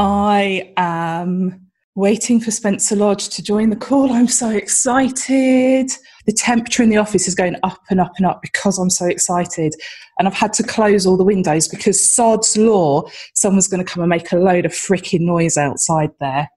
I am waiting for Spencer Lodge to join the call. I'm so excited. The temperature in the office is going up and up and up because I'm so excited. And I've had to close all the windows because sod's law, someone's going to come and make a load of freaking noise outside there.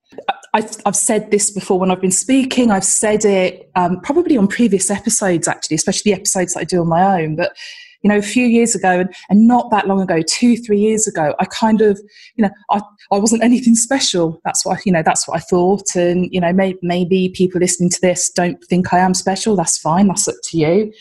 I, have said this before when I've been speaking. I've said it um, probably on previous episodes, actually, especially the episodes that I do on my own. But you know, a few years ago and, and not that long ago, two, three years ago, I kind of, you know, I, I wasn't anything special. That's what, you know, that's what I thought. And, you know, may, maybe people listening to this don't think I am special. That's fine. That's up to you.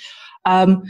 Um,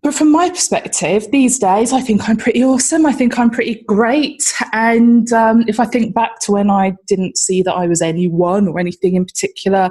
but from my perspective, these days, I think I'm pretty awesome. I think I'm pretty great. And um, if I think back to when I didn't see that I was anyone or anything in particular,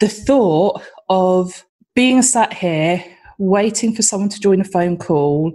the thought of being sat here waiting for someone to join a phone call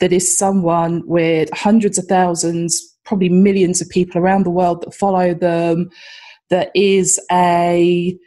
that is someone with hundreds of thousands, probably millions of people around the world that follow them, that is a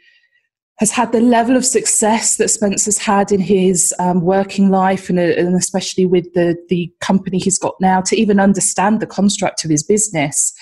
has had the level of success that Spencer's had in his um, working life and, and, especially with the, the company he's got now to even understand the construct of his business.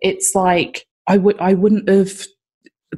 It's like I would I wouldn't have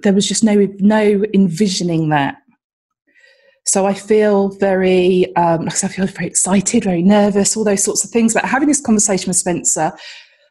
there was just no no envisioning that so I feel very, um, I feel very excited, very nervous, all those sorts of things. But having this conversation with Spencer,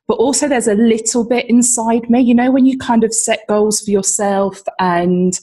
but also there's a little bit inside me, you know, when you kind of set goals for yourself and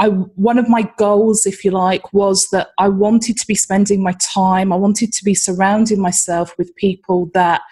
I, one of my goals, if you like, was that I wanted to be spending my time, I wanted to be surrounding myself with people that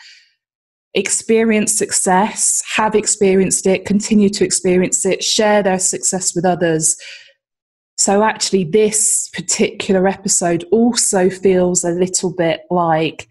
experience success, have experienced it, continue to experience it, share their success with others, so actually, this particular episode also feels a little bit like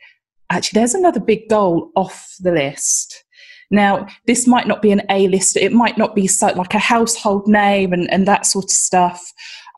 actually, there's another big goal off the list. Now, this might not be an A list, it might not be so, like a household name and, and that sort of stuff.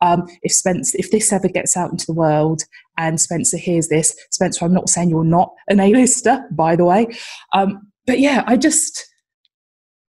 Um, if Spencer, if this ever gets out into the world and Spencer hears this, Spencer, I'm not saying you're not an A-lister, by the way. Um, but yeah, I just,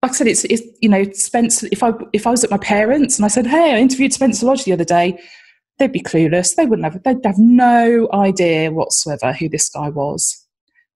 like I said, it's, it's you know Spencer. If I if I was at my parents and I said, "Hey, I interviewed Spencer Lodge the other day," they'd be clueless. They wouldn't have. They'd have no idea whatsoever who this guy was.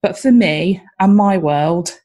But for me and my world,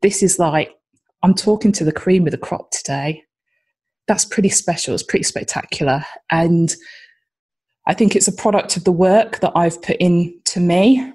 this is like I'm talking to the cream of the crop today. That's pretty special. It's pretty spectacular, and I think it's a product of the work that I've put into me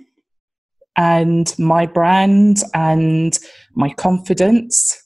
and my brand and my confidence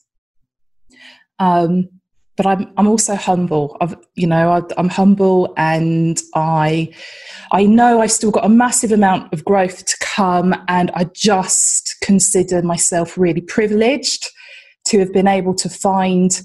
um, but I'm I'm also humble. I've, you know, I, I'm humble, and I I know I've still got a massive amount of growth to come, and I just consider myself really privileged to have been able to find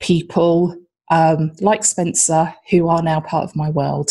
people um, like Spencer who are now part of my world.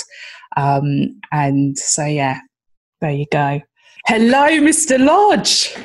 Um, and so, yeah, there you go. Hello, Mr. Lodge.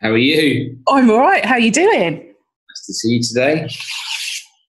How are you? I'm all right. How are you doing? To see you today.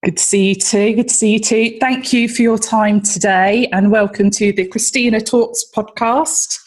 Good to see you too. Good to see you too. Thank you for your time today and welcome to the Christina Talks podcast.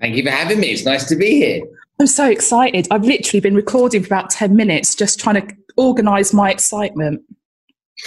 Thank you for having me. It's nice to be here. I'm so excited. I've literally been recording for about 10 minutes just trying to organize my excitement.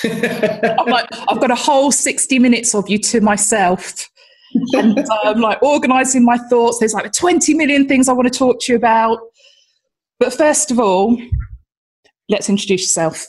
I'm like, I've got a whole 60 minutes of you to myself. and uh, I'm like organizing my thoughts. There's like 20 million things I want to talk to you about. But first of all, let's introduce yourself.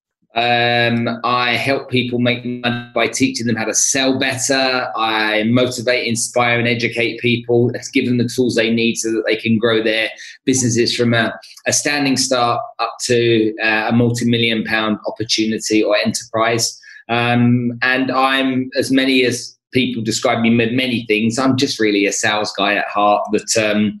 Um, I help people make money by teaching them how to sell better. I motivate, inspire, and educate people. Let's give them the tools they need so that they can grow their businesses from a, a standing start up to uh, a multi-million pound opportunity or enterprise. Um, and I'm as many as people describe me many things. I'm just really a sales guy at heart. That um,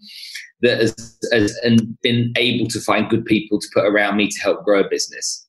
that has, has and been able to find good people to put around me to help grow a business?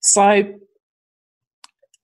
So,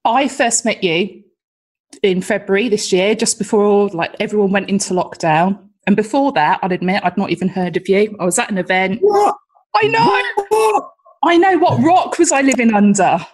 I first met you in February this year, just before like everyone went into lockdown. And before that, I'd admit I'd not even heard of you. I was at an event. What? I know. What? I know. What rock was I living under?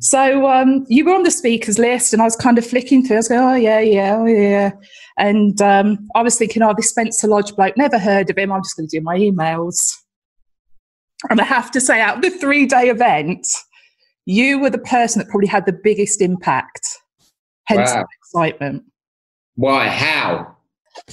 So um, you were on the speakers list, and I was kind of flicking through. I was going, "Oh yeah, yeah, oh yeah," and um, I was thinking, "Oh, this Spencer Lodge bloke, never heard of him. I'm just going to do my emails." And I have to say, out of the three day event, you were the person that probably had the biggest impact. Hence wow. excitement. Why? How?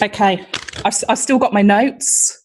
Okay, I've, I've still got my notes.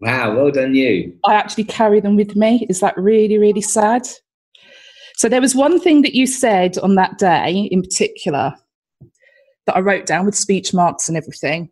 Wow, well done you. I actually carry them with me. Is that really, really sad? So there was one thing that you said on that day in particular that I wrote down with speech marks and everything.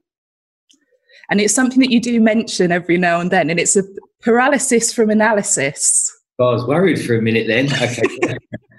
And it's something that you do mention every now and then, and it's a paralysis from analysis. Oh, I was worried for a minute then.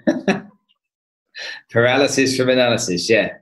Okay. paralysis from analysis, yeah.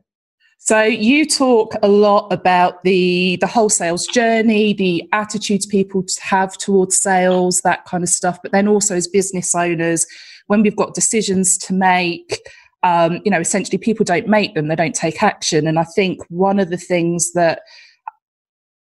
So you talk a lot about the the whole sales journey, the attitudes people have towards sales, that kind of stuff. But then also as business owners, when we've got decisions to make, um, you know, essentially people don't make them; they don't take action. And I think one of the things that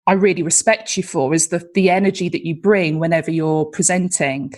I really respect you for is the the energy that you bring whenever you're presenting.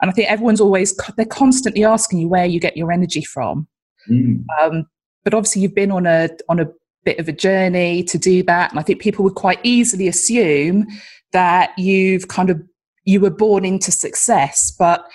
And I think everyone's always they're constantly asking you where you get your energy from. Mm. Um, but obviously, you've been on a on a bit of a journey to do that, and I think people would quite easily assume that you've kind of you were born into success, but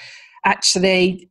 actually,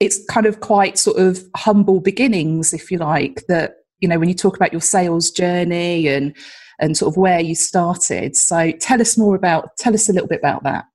it's kind of quite sort of humble beginnings, if you like. That you know when you talk about your sales journey and and sort of where you started. So tell us more about tell us a little bit about that.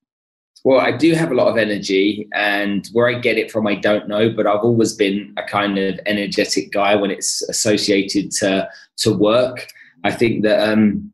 Well, I do have a lot of energy, and where I get it from, I don't know. But I've always been a kind of energetic guy when it's associated to to work. I think that um,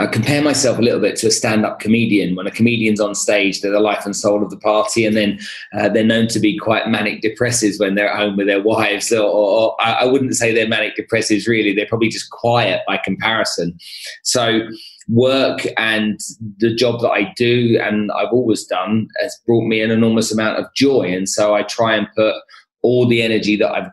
I compare myself a little bit to a stand-up comedian. When a comedian's on stage, they're the life and soul of the party, and then uh, they're known to be quite manic depressives when they're at home with their wives. Or, or, or I wouldn't say they're manic depressives really; they're probably just quiet by comparison. So work and the job that I do and I've always done has brought me an enormous amount of joy. And so I try and put all the energy that I've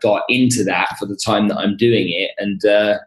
got into that for the time that I'm doing it. And, uh,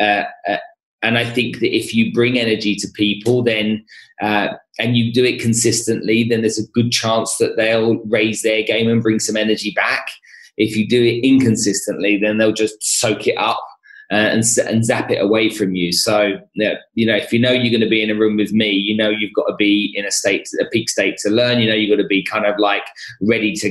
uh, uh, and I think that if you bring energy to people, then uh, and you do it consistently, then there's a good chance that they'll raise their game and bring some energy back. If you do it inconsistently, then they'll just soak it up uh, and, and zap it away from you. So, you know, if you know you're going to be in a room with me, you know you've got to be in a state, a peak state to learn. You know you've got to be kind of like ready to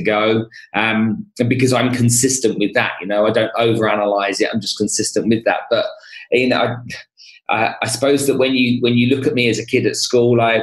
go. Um, and because I'm consistent with that, you know, I don't overanalyze it. I'm just consistent with that. But you know, I suppose that when you when you look at me as a kid at school, I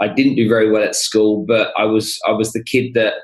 I didn't do very well at school, but I was I was the kid that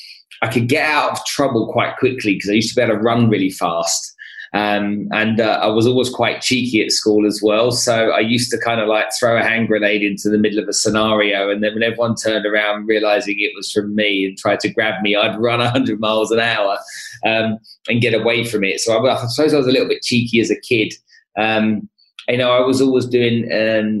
I could get out of trouble quite quickly because I used to be able to run really fast. Um, and uh, I was always quite cheeky at school as well. So I used to kind of like throw a hand grenade into the middle of a scenario. And then when everyone turned around realizing it was from me and tried to grab me, I'd run 100 miles an hour um, and get away from it. So I, I, suppose I was a little bit cheeky as a kid. Um, you know, I was always doing um,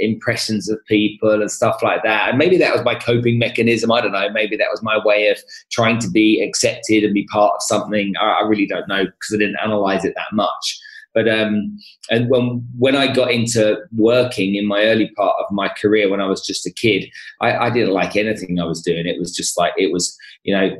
impressions of people and stuff like that. And maybe that was my coping mechanism. I don't know. Maybe that was my way of trying to be accepted and be part of something. I, I really don't know because I didn't analyze it that much. But um, and when when I got into working in my early part of my career, when I was just a kid, I, I didn't like anything I was doing. It was just like it was, you know,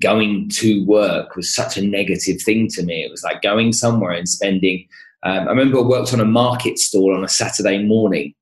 going to work was such a negative thing to me. It was like going somewhere and spending um, I remember I worked on a market stall on a Saturday morning,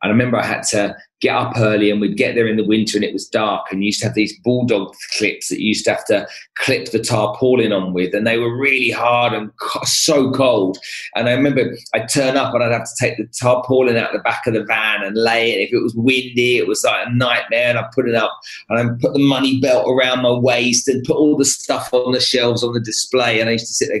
and I remember I had to get up early and we'd get there in the winter and it was dark and you used to have these bulldog clips that you used to have to clip the tarpaulin on with and they were really hard and so cold. And i remember i'd turn up and i'd have to take the tarpaulin out the back of the van and lay it. If it was windy it was like a nightmare and i put it up and i put the money belt around my waist and put all the stuff on the shelves on the display. And i used to sit there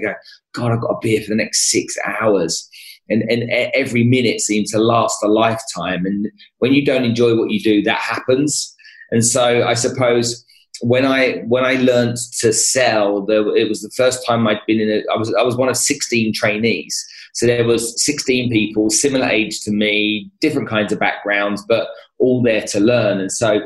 going God, I've got to be here for the next six hours. And, and every minute seems to last a lifetime. And when you don't enjoy what you do, that happens. And so I suppose when I when I learned to sell, it was the first time I'd been in it. I was I was one of sixteen trainees, so there was sixteen people similar age to me, different kinds of backgrounds, but all there to learn. And so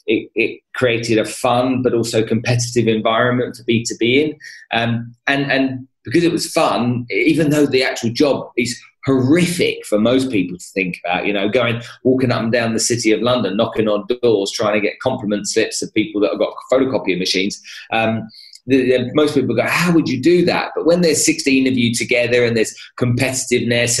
it, it created a fun but also competitive environment for B two B in. Um, and and because it was fun, even though the actual job is horrific for most people to think about, you know, going, walking up and down the city of London, knocking on doors, trying to get compliment slips of people that have got photocopier machines. Um, the, the, most people go, "How would you do that?" But when there's 16 of you together and there's competitiveness,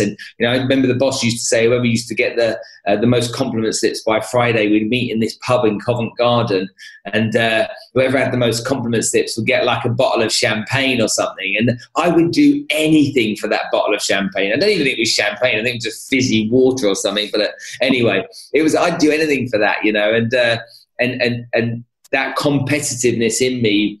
and you know, I remember the boss used to say, whoever used to get the uh, the most compliment slips by Friday, we'd meet in this pub in Covent Garden, and uh, whoever had the most compliment slips would get like a bottle of champagne or something. And I would do anything for that bottle of champagne. I don't even think it was champagne. I think it was just fizzy water or something. But uh, anyway, it was I'd do anything for that, you know, and. Uh, and, and, and that competitiveness in me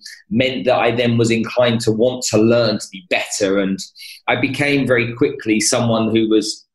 meant that I then was inclined to want to learn to be better. And I became very quickly someone who was,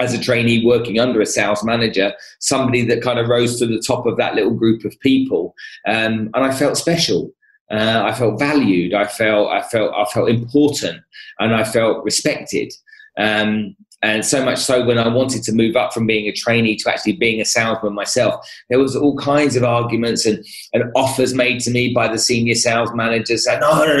as a trainee working under a sales manager, somebody that kind of rose to the top of that little group of people. Um, and I felt special. Uh, I felt valued. I felt, I felt, I felt important, and I felt respected. Um, and so much so when I wanted to move up from being a trainee to actually being a salesman myself, there was all kinds of arguments and, and offers made to me by the senior sales manager saying, no, no, no,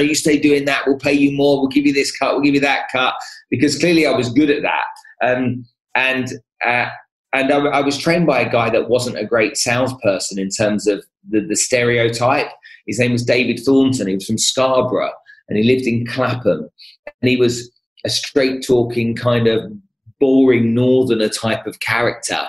you stay doing that. We'll pay you more. We'll give you this cut. We'll give you that cut. Because clearly I was good at that. Um, and, uh, and I, I, was trained by a guy that wasn't a great salesperson in terms of the, the stereotype. His name was David Thornton. He was from Scarborough and he lived in Clapham. And he was a straight talking kind of boring northerner type of character.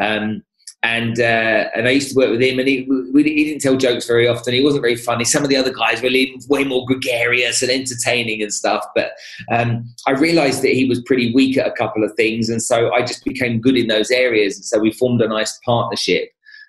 Um, and uh, and I used to work with him, and he he didn't tell jokes very often. He wasn't very funny. Some of the other guys were way more gregarious and entertaining and stuff. But um, I realised that he was pretty weak at a couple of things, and so I just became good in those areas. And so we formed a nice partnership.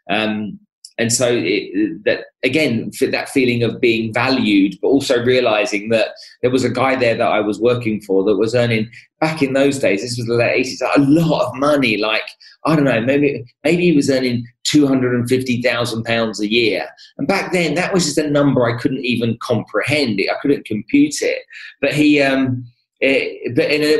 Um, and so it, that again that feeling of being valued but also realizing that there was a guy there that i was working for that was earning back in those days this was the late 80s a lot of money. Like i don't know maybe maybe he was earning 250,000 pounds a year. And back then that was just a number i couldn't even comprehend. It i couldn't compute it. But he um it, but and it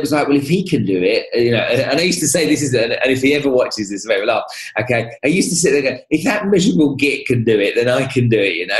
was like, well, if he can do it, you know. And I used to say this is, and if he ever watches this, maybe laugh. Okay, I used to sit there, and go, if that miserable git can do it, then I can do it, you know.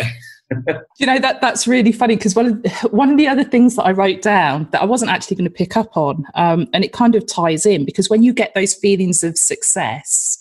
you know that that's really funny because one of one of the other things that I wrote down that I wasn't actually going to pick up on, um, and it kind of ties in because when you get those feelings of success,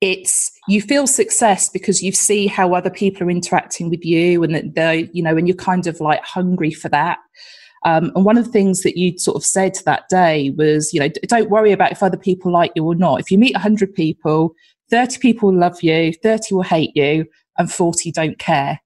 it's you feel success because you see how other people are interacting with you, and that they, you know, and you're kind of like hungry for that. Um, and one of the things that you sort of said that day was, you know, don't worry about if other people like you or not. If you meet 100 people, 30 people love you, 30 will hate you, and 40 don't care.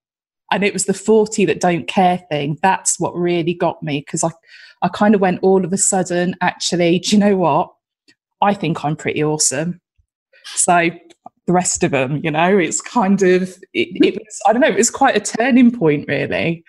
And it was the 40 that don't care thing. That's what really got me because I, I kind of went all of a sudden, actually, do you know what? I think I'm pretty awesome. So the rest of them, you know, it's kind of, it, it was, I don't know, it was quite a turning point, really.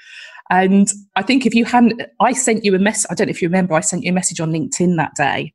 And I think if you hadn't, I sent you a message. I don't know if you remember, I sent you a message on LinkedIn that day.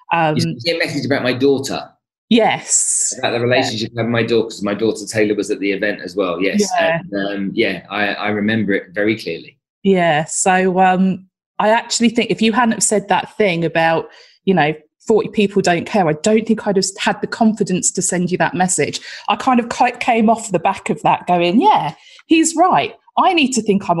Um, you a message about my daughter. Yes. About the relationship yeah. with my daughter, because my daughter Taylor was at the event as well. Yes. Yeah. And, um, yeah, I, I remember it very clearly. Yeah. So um, I actually think if you hadn't said that thing about, you know, 40 people don't care, I don't think I'd have had the confidence to send you that message. I kind of came off the back of that going, yeah, he's right. I need to think I'm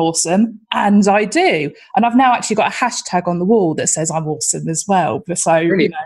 awesome, and I do. And I've now actually got a hashtag on the wall that says I'm awesome as well. So, Brilliant. you know,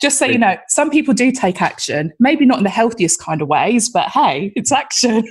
just so you know, some people do take action, maybe not in the healthiest kind of ways, but hey, it's action.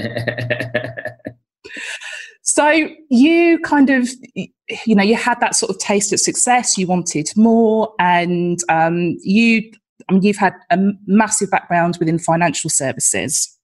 so you kind of, you know, you had that sort of taste of success, you wanted more, and um, you, I mean, you've had a massive background within financial services.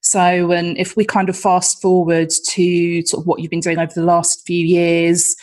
So, and if we kind of fast forward to sort of what you've been doing over the last few years,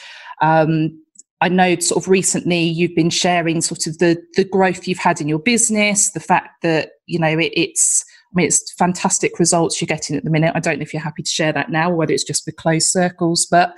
um, I know sort of recently you've been sharing sort of the the growth you've had in your business, the fact that you know it, it's I mean it's fantastic results you're getting at the minute. I don't know if you're happy to share that now, or whether it's just for closed circles, but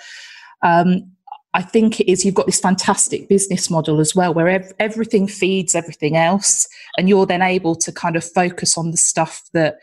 um, I think it is you've got this fantastic business model as well, where ev- everything feeds everything else, and you're then able to kind of focus on the stuff that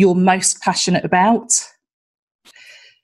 you're most passionate about?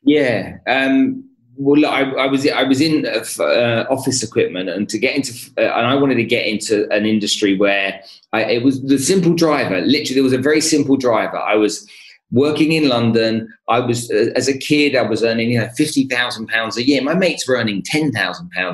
Yeah. Um, well, look, I, I, was I was in uh, uh, office equipment, and to get into uh, and I wanted to get into an industry where I, it was the simple driver. Literally, there was a very simple driver. I was working in London. I was, uh, as a kid, I was earning, you know, £50,000 a year. My mates were earning £10,000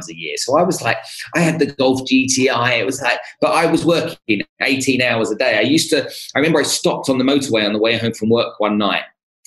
a year. So I was like, I had the Golf GTI. It was like, but I was working 18 hours a day. I used to, I remember I stopped on the motorway on the way home from work one night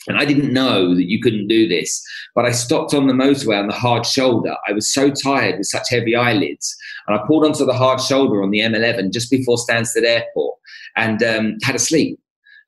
And I didn't know that you couldn't do this, but I stopped on the motorway on the hard shoulder. I was so tired with such heavy eyelids. And I pulled onto the hard shoulder on the M11 just before Stansted Airport and um, had a sleep.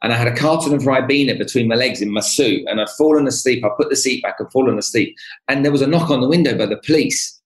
And I had a carton of Ribena between my legs in my suit. And I'd fallen asleep. I put the seat back and fallen asleep. And there was a knock on the window by the police.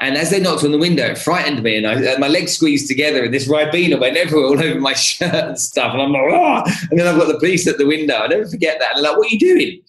And as they knocked on the window, it frightened me, and I, uh, my legs squeezed together, and this Ribena went everywhere, all over my shirt and stuff. And I'm like, oh! and then I've got the police at the window. I never forget that. And they're like, what are you doing?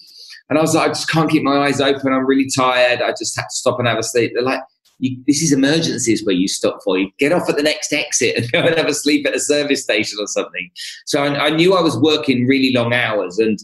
And I was like, I just can't keep my eyes open. I'm really tired. I just had to stop and have a sleep. They're like, this is emergencies where you stop for you get off at the next exit and go and have a sleep at a service station or something. So I, I knew I was working really long hours, and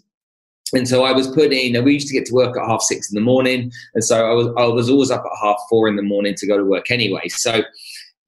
and so I was you know, we used to get to work at half six in the morning. And so I was, I was always up at half four in the morning to go to work anyway. So,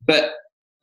but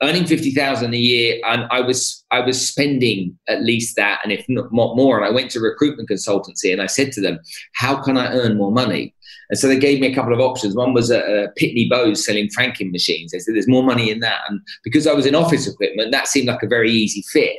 earning 50,000 a year and I was, I was spending at least that and if not more. And I went to recruitment consultancy and I said to them, how can I earn more money? And so they gave me a couple of options. One was a, Pitney Bowes selling franking machines. They said there's more money in that. And because I was in office equipment, that seemed like a very easy fit.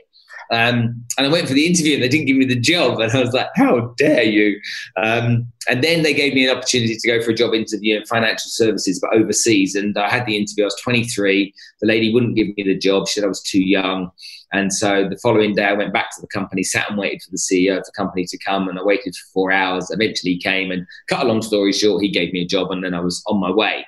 Um, and I went for the interview and they didn't give me the job. And I was like, how dare you? Um, and then they gave me an opportunity to go for a job interview in financial services, but overseas. And I had the interview. I was 23. The lady wouldn't give me the job. She said I was too young. And so the following day, I went back to the company, sat and waited for the CEO of the company to come. And I waited for four hours. Eventually, he came and cut a long story short, he gave me a job and then I was on my way.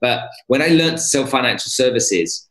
But when I learned to sell financial services,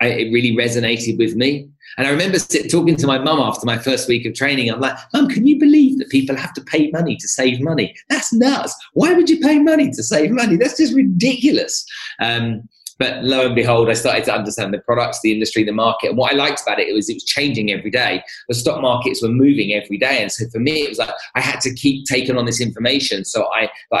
I, it really resonated with me. And I remember talking to my mum after my first week of training. I'm like, Mum, can you believe that people have to pay money to save money? That's nuts. Why would you pay money to save money? That's just ridiculous. Um, but lo and behold, I started to understand the products, the industry, the market. And what I liked about it, it was it was changing every day. The stock markets were moving every day, and so for me, it was like I had to keep taking on this information so I that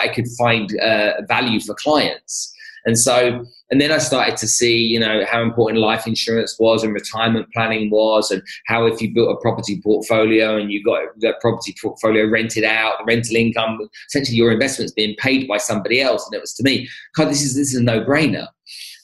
I could find uh, value for clients. And so, and then I started to see, you know, how important life insurance was and retirement planning was, and how if you built a property portfolio and you got that property portfolio rented out, rental income, essentially your investment's being paid by somebody else. And it was to me, God, this is this is a no brainer.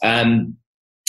Um,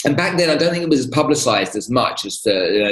and back then, I don't think it was as publicized as much as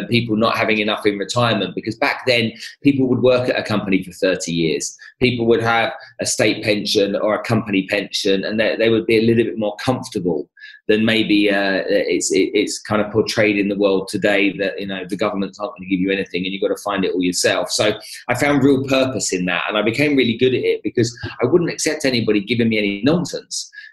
people not having enough in retirement because back then people would work at a company for 30 years. People would have a state pension or a company pension, and they, they would be a little bit more comfortable than maybe uh, it's it, it's kind of portrayed in the world today that you know the government's not going to give you anything and you've got to find it all yourself. So I found real purpose in that, and I became really good at it because I wouldn't accept anybody giving me any nonsense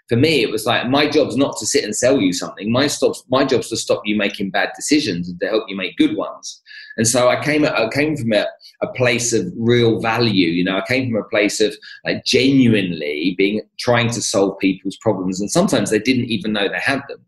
for me, it was like my job's not to sit and sell you something. My stops, my job's to stop you making bad decisions and to help you make good ones. And so I came, I came from a, a place of real value. You know, I came from a place of like genuinely being trying to solve people's problems, and sometimes they didn't even know they had them.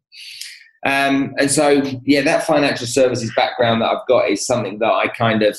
Um, and so, yeah, that financial services background that I've got is something that I kind of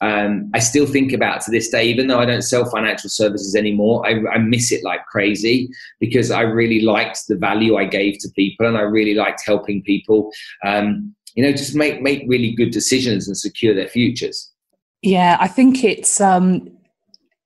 um, I still think about to this day, even though I don't sell financial services anymore. I, I, miss it like crazy because I really liked the value I gave to people, and I really liked helping people. Um, you know, just make make really good decisions and secure their futures. Yeah, I think it's um,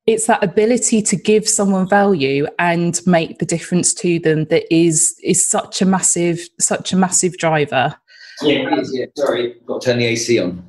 it's that ability to give someone value and make the difference to them that is is such a massive such a massive driver. Yeah, yeah. Sorry, got to turn the AC on.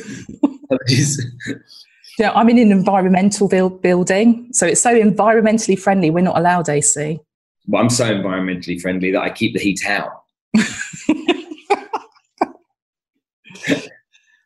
yeah, I'm in an environmental build building, so it's so environmentally friendly. We're not allowed AC. Well, I'm so environmentally friendly that I keep the heat out.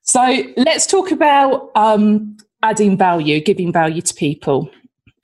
so let's talk about um, adding value, giving value to people.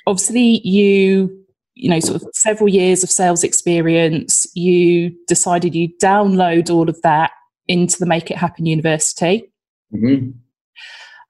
Obviously, you you know sort of several years of sales experience. You decided you download all of that into the Make It Happen University. Mm-hmm.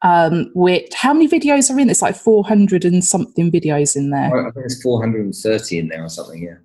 Um, which how many videos are in? It's like four hundred and something videos in there. I think there's four hundred and thirty in there or something. Yeah,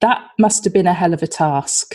that must have been a hell of a task.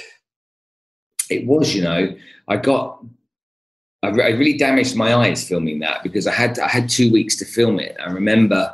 It was, you know. I got I, really damaged my eyes filming that because I had I had two weeks to film it. I remember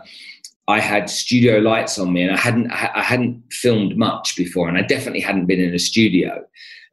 I had studio lights on me, and I hadn't I hadn't filmed much before, and I definitely hadn't been in a studio.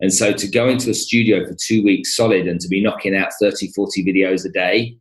And so to go into a studio for two weeks solid and to be knocking out 30, 40 videos a day,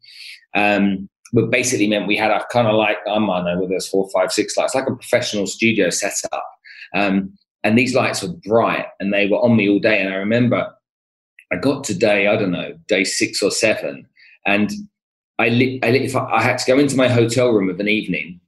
um, but basically meant we had a kind of like, I don't know, whether there's four, five, six lights, like a professional studio setup. Um, and these lights were bright and they were on me all day. And I remember I got to day, I don't know, day six or seven. And I, li- I, li- I, I had to go into my hotel room of an evening,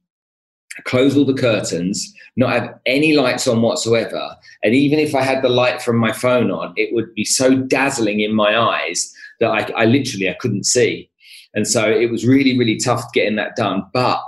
close all the curtains, not have any lights on whatsoever, and even if I had the light from my phone on, it would be so dazzling in my eyes that I, I literally I couldn't see, and so it was really really tough getting that done. But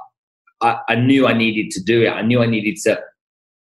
I, I knew I needed to do it. I knew I needed to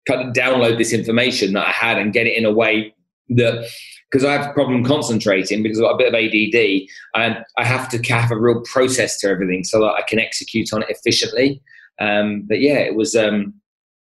kind of download this information that I had and get it in a way that because I have a problem concentrating because I've got a bit of ADD, and I have to have a real process to everything so that I can execute on it efficiently. Um, but yeah, it was um,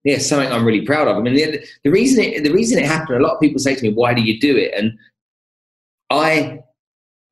yeah something I'm really proud of. I mean, the, the reason it, the reason it happened, a lot of people say to me, "Why do you do it?" And I,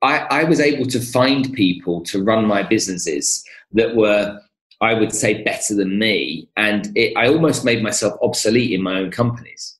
I, I was able to find people to run my businesses that were, I would say, better than me, and it, I almost made myself obsolete in my own companies.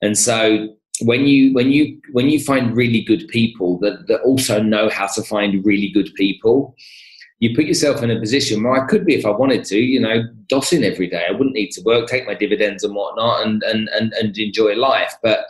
And so when you when you when you find really good people that, that also know how to find really good people you put yourself in a position where I could be if I wanted to, you know, dossing every day. I wouldn't need to work, take my dividends and whatnot and and and, and enjoy life. But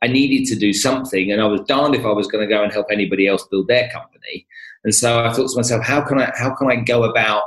I needed to do something and I was darned if I was going to go and help anybody else build their company. And so I thought to myself, how can I how can I go about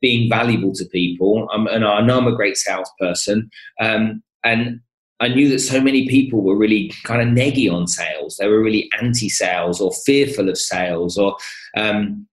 being valuable to people? I'm, and I know I'm a great salesperson. Um, and I knew that so many people were really kind of neggy on sales. They were really anti-sales or fearful of sales, or um,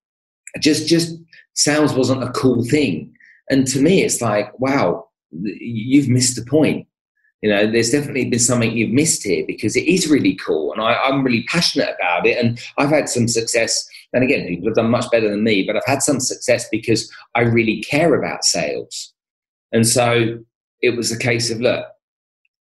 just just sales wasn't a cool thing. And to me, it's like, wow, you've missed the point. You know, there's definitely been something you've missed here because it is really cool, and I, I'm really passionate about it. And I've had some success. And again, people have done much better than me, but I've had some success because I really care about sales. And so it was a case of look,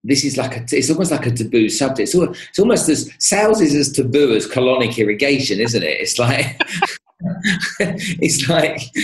this is like a, it's almost like a taboo subject. It's, it's almost as sales is as taboo as colonic irrigation, isn't it? It's like it's like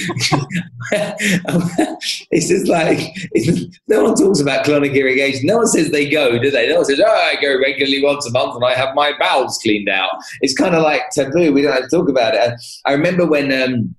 it's just like it's, no one talks about colonic irrigation. No one says they go, do they? No one says, "Oh, I go regularly once a month and I have my bowels cleaned out." It's kind of like taboo. We don't have to talk about it. I remember when. Um,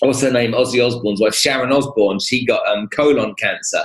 what's her name? Ozzy Osbourne's wife, Sharon Osbourne. She got um, colon cancer,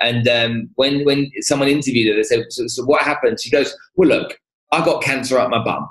and um, when when someone interviewed her, they said, so, "So what happened?" She goes, "Well, look, I got cancer up my bum."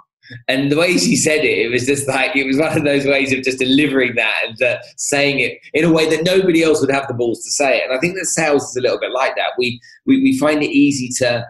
And the way she said it, it was just like it was one of those ways of just delivering that and uh, saying it in a way that nobody else would have the balls to say it. And I think that sales is a little bit like that. We we, we find it easy to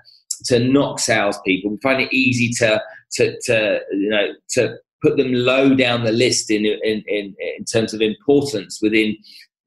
to knock salespeople. We find it easy to to to you know to put them low down the list in in in, in terms of importance within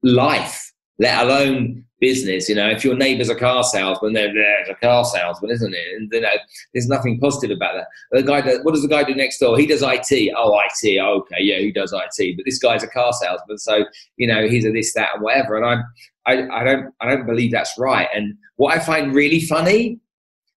life let alone business. You know, if your neighbour's a car salesman, they're, a car salesman, isn't it? And you know, there's nothing positive about that. The guy that, what does the guy do next door? He does IT. Oh, IT. Okay, yeah, he does IT. But this guy's a car salesman, so you know, he's a this, that, and whatever. And I'm, I, I don't, I don't believe that's right. And what I find really funny,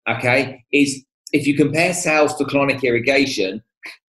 okay, is if you compare sales to colonic irrigation,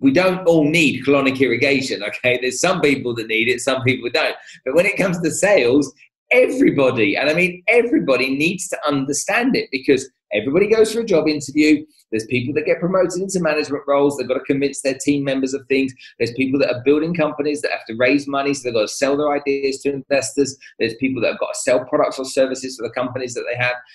we don't all need colonic irrigation okay there's some people that need it some people don't but when it comes to sales everybody, and I mean everybody, needs to understand it because everybody goes for a job interview. There's people that get promoted into management roles. They've got to convince their team members of things. There's people that are building companies that have to raise money, so they've got to sell their ideas to investors. There's people that have got to sell products or services for the companies that they have.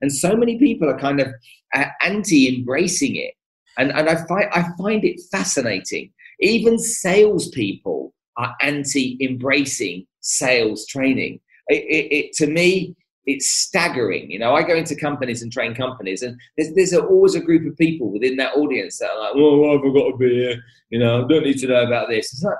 And so many people are kind of uh, anti embracing it. And, and I, find, I find it fascinating. Even salespeople are anti embracing sales training it, it, it, to me, it's staggering. You know, I go into companies and train companies, and there's, there's always a group of people within that audience that are like, "Oh, well, I've got to be here." You know, I don't need to know about this. It's like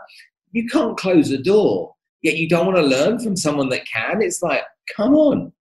you can't close a door, yet you don't want to learn from someone that can. It's like, come on.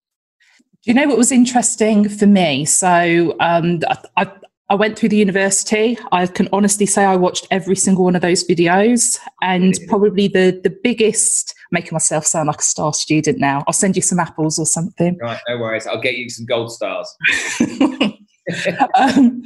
Do you know what was interesting for me? So um, I, I went through the university. I can honestly say I watched every single one of those videos, and probably the the biggest making myself sound like a star student now. I'll send you some apples or something. Right, no worries. I'll get you some gold stars. um,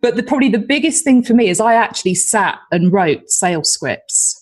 but the, probably the biggest thing for me is I actually sat and wrote sales scripts.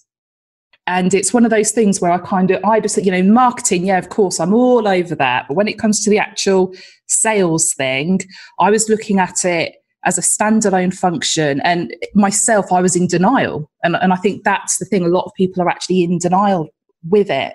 And it's one of those things where I kind of, I just, you know, marketing, yeah, of course, I'm all over that. But when it comes to the actual sales thing, I was looking at it as a standalone function. And myself, I was in denial. And, and I think that's the thing. A lot of people are actually in denial with it.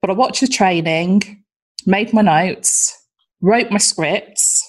But I watched the training, made my notes, wrote my scripts,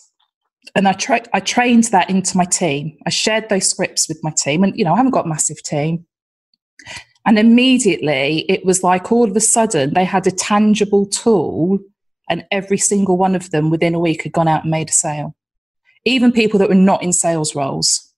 and I, tra- I trained that into my team. I shared those scripts with my team. And, you know, I haven't got a massive team. And immediately it was like all of a sudden they had a tangible tool, and every single one of them within a week had gone out and made a sale. Even people that were not in sales roles,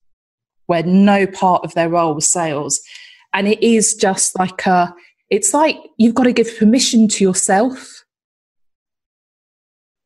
where no part of their role was sales. And it is just like a, it's like you've got to give permission to yourself.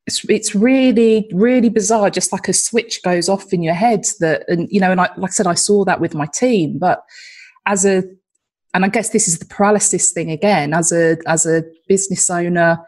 It's, it's really, really bizarre. Just like a switch goes off in your head that, and you know, and I, like I said, I saw that with my team, but as a and I guess this is the paralysis thing again. As a as a business owner,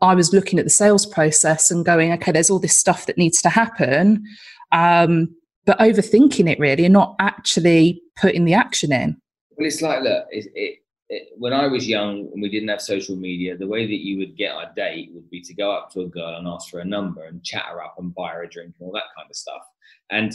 I was looking at the sales process and going, okay, there's all this stuff that needs to happen, um, but overthinking it really and not actually putting the action in. Well, it's like look, it, it, it, when I was young and we didn't have social media, the way that you would get a date would be to go up to a girl and ask for a number and chat her up and buy her a drink and all that kind of stuff. And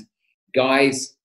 guys,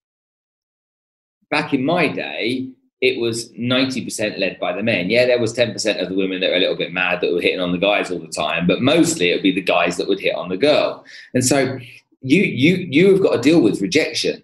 back in my day, it was 90% led by the men. Yeah, there was 10% of the women that were a little bit mad that were hitting on the guys all the time, but mostly it would be the guys that would hit on the girl. And so you you you have got to deal with rejection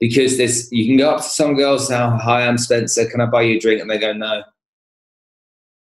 because there's you can go up to some girls now, "Hi, I'm Spencer. Can I buy you a drink?" and they go, "No."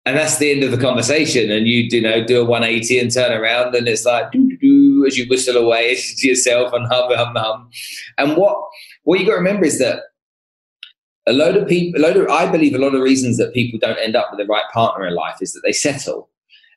And that's the end of the conversation. And you, you know, do a 180 and turn around, and it's like doo doo as you whistle away to yourself and hum hum hum. And what what you got to remember is that a load of people, a load of, I believe a lot of reasons that people don't end up with the right partner in life is that they settle.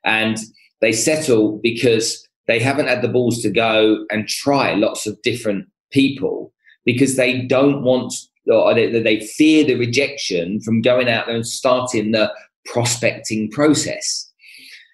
And they settle because they haven't had the balls to go and try lots of different people because they don't want or they, they fear the rejection from going out there and starting the prospecting process.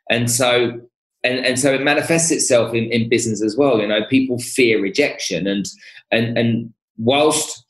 And so and, and so it manifests itself in, in business as well. You know, people fear rejection and and and whilst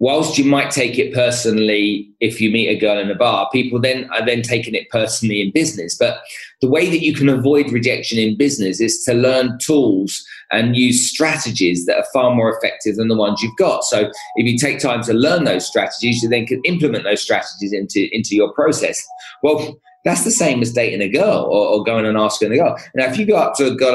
whilst you might take it personally if you meet a girl in a bar, people then are then taking it personally in business. But the way that you can avoid rejection in business is to learn tools and use strategies that are far more effective than the ones you've got. So if you take time to learn those strategies, you then can implement those strategies into, into your process. Well, that's the same as dating a girl or, or, going and asking a girl. Now, if you go up to a girl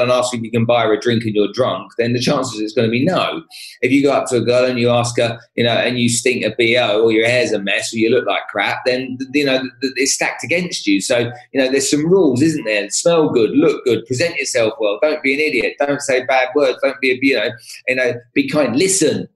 and ask if you can buy her a drink and you're drunk, then the chances it's going to be no. If you go up to a girl and you ask her, you know, and you stink a BO or your hair's a mess or you look like crap, then, you know, it's stacked against you. So, you know, there's some rules, isn't there? Smell good, look good, present yourself well, don't be an idiot, don't say bad words, don't be a, you know, you know, be kind, listen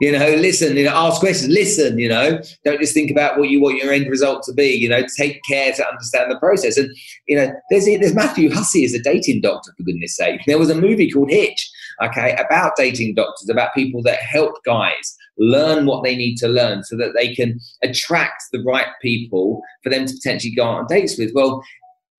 you know, listen, you know, ask questions, listen, you know, don't just think about what you want your end result to be, you know, take care to understand the process. And, you know, there's, there's Matthew Hussey as a dating doctor, for goodness sake. There was a movie called Hitch, okay, about dating doctors, about people that help guys learn what they need to learn so that they can attract the right people for them to potentially go on dates with. Well,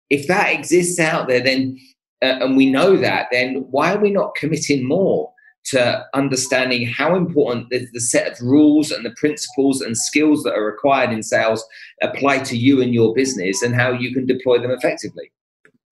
if that exists out there, then, uh, and we know that, then why are we not committing more? To understanding how important the, the, set of rules and the principles and skills that are required in sales apply to you and your business and how you can deploy them effectively.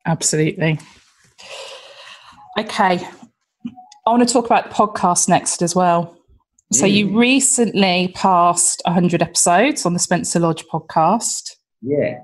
Absolutely. Okay. I want to talk about the podcast next as well. So, mm. you recently passed 100 episodes on the Spencer Lodge podcast. Yeah.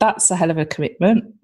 That's a hell of a commitment.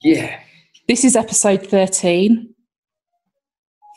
Yeah. This is episode 13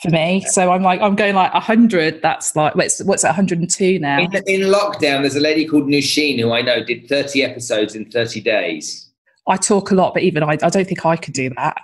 for me. So I'm like, I'm going like 100. That's like, what's, what's 102 now? In, in, lockdown, there's a lady called Nusheen who I know did 30 episodes in 30 days. I talk a lot, but even I, I don't think I could do that.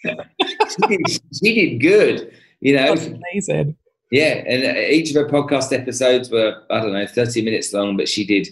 she, did, she, did, good, you know. That's amazing. Yeah, and uh, each of her podcast episodes were, I don't know, 30 minutes long, but she did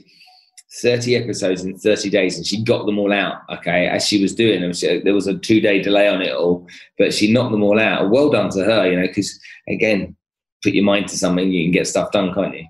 30 episodes in 30 days and she got them all out okay? As she was doing them she, there was a two day delay on it all but she knocked them all out. Well done to her you know because again put your mind to something you can get stuff done can't you?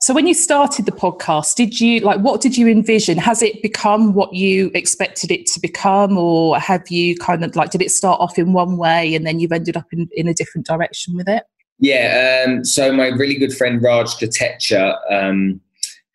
So when you started the podcast did you like what did you envision? Has it become what you expected it to become or have you kind of like did it start off in one way and then you've ended up in, in a different direction with it? Yeah um, so my really good friend Raj Kotecha um,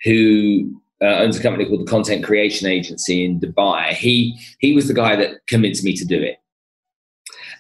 who uh, owns a company called the Content Creation Agency in Dubai. He he was the guy that convinced me to do it.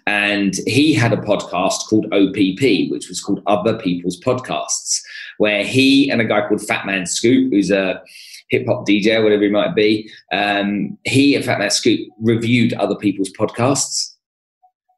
And he had a podcast called OPP, which was called Other People's Podcasts, where he and a guy called Fatman Scoop, who's a hip hop DJ, whatever he might be, um, he and Fatman Scoop reviewed other people's podcasts.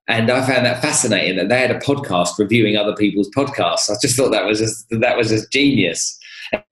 And I found that fascinating that they had a podcast reviewing other people's podcasts. I just thought that was just that was just genius.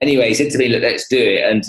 Anyway, he said to me, Look, let's do it. And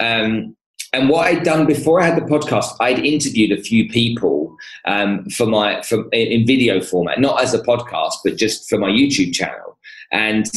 um, and what I'd done before I had the podcast, I'd interviewed a few people um, for my for in video format, not as a podcast, but just for my YouTube channel. And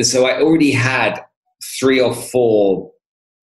so I already had three or four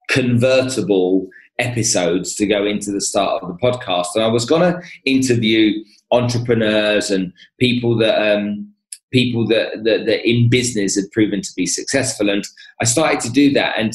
convertible episodes to go into the start of the podcast, and I was going to interview entrepreneurs and people that um, people that, that that in business had proven to be successful, and I started to do that, and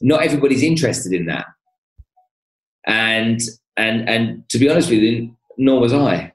not everybody's interested in that. And and and to be honest with you, nor was I,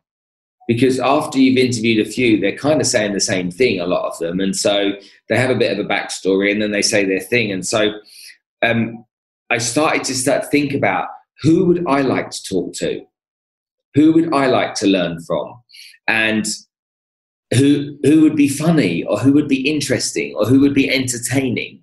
because after you've interviewed a few, they're kind of saying the same thing, a lot of them, and so they have a bit of a backstory, and then they say their thing, and so um, I started to start think about who would I like to talk to, who would I like to learn from, and who who would be funny or who would be interesting or who would be entertaining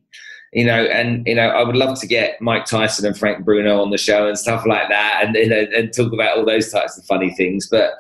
you know, and you know, I would love to get Mike Tyson and Frank Bruno on the show and stuff like that, and you know, and talk about all those types of funny things. But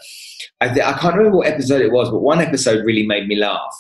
I, th- I can't remember what episode it was, but one episode really made me laugh,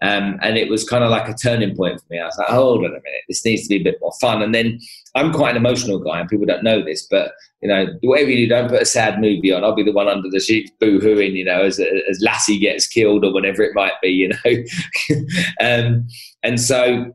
um, and it was kind of like a turning point for me. I was like, hold on a minute, this needs to be a bit more fun. And then I'm quite an emotional guy, and people don't know this, but you know, whatever you do, don't put a sad movie on. I'll be the one under the sheets boo-hooing, you know, as as Lassie gets killed or whatever it might be, you know. um, and so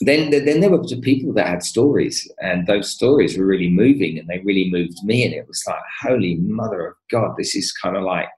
then then there were people that had stories and those stories were really moving and they really moved me and it was like holy mother of god this is kind of like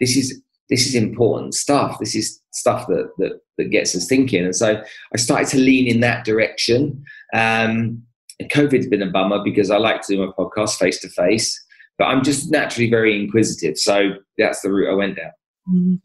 this is this is important stuff this is stuff that that, that gets us thinking and so i started to lean in that direction um, covid's been a bummer because i like to do my podcast face to face but i'm just naturally very inquisitive so that's the route i went down mm.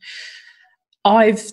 i've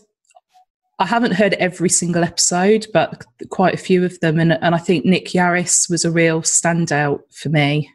I haven't heard every single episode, but quite a few of them, and and I think Nick Yarris was a real standout for me.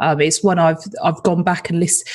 Um, it's one I've I've gone back and listened.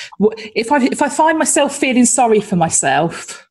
If I if I find myself feeling sorry for myself,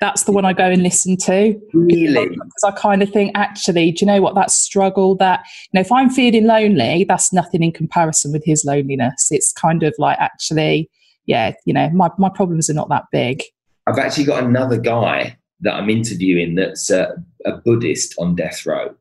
that's the one I go and listen to. Really? Because I kind of think, actually, do you know what? That struggle, that, you know, if I'm feeling lonely, that's nothing in comparison with his loneliness. It's kind of like, actually, yeah, you know, my, my problems are not that big. I've actually got another guy that I'm interviewing that's a, a Buddhist on death row.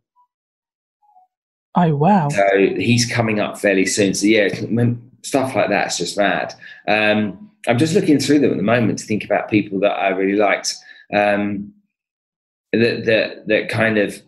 Oh wow! So he's coming up fairly soon. So yeah, stuff like that's just mad. Um, I'm just looking through them at the moment to think about people that I really liked. Um, that that that kind of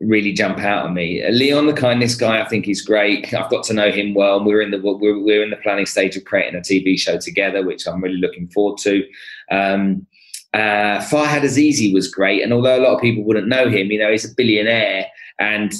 really jump out at me. Leon, the kindness guy, I think he's great. I've got to know him well. and We're in the we're, we're in the planning stage of creating a TV show together, which I'm really looking forward to. Um, uh, Farhad Azizi was great, and although a lot of people wouldn't know him, you know, he's a billionaire and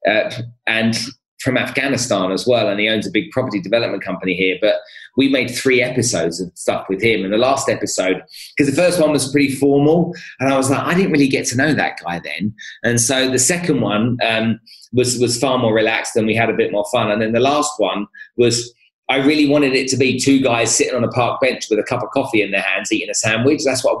uh, and from Afghanistan as well, and he owns a big property development company here. But we made three episodes of stuff with him, and the last episode, because the first one was pretty formal, and I was like, I didn't really get to know that guy then, and so the second one um, was was far more relaxed, and we had a bit more fun, and then the last one was I really wanted it to be two guys sitting on a park bench with a cup of coffee in their hands eating a sandwich. That's what I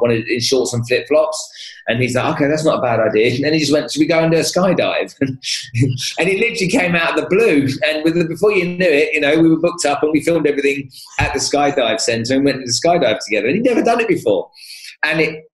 wanted in shorts and flip flops. And he's like, okay, that's not a bad idea. And then he just went, should we go and do a skydive? and he literally came out of the blue. And the, before you knew it, you know, we were booked up and we filmed everything at the skydive center and went to the skydive together. And he'd never done it before. And it,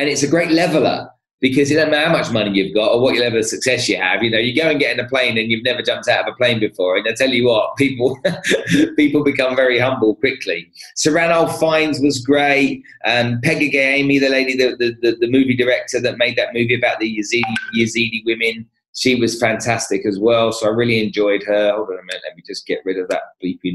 and it's a great leveler because it doesn't matter how much money you've got or what level of success you have. You know, you go and get in a plane and you've never jumped out of a plane before, and I tell you what, people people become very humble quickly. Ranulph Fiennes was great. Um, Peggy Amy, the lady, the, the, the, the, movie director that made that movie about the Yazidi, Yazidi women, she was fantastic as well. So I really enjoyed her. Hold on a minute, let me just get rid of that beepy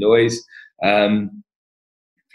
noise. Um,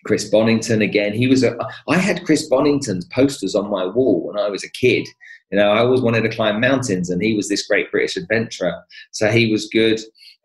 Chris Bonington again. He was a. I had Chris Bonington's posters on my wall when I was a kid. You know, I always wanted to climb mountains, and he was this great British adventurer. So he was good.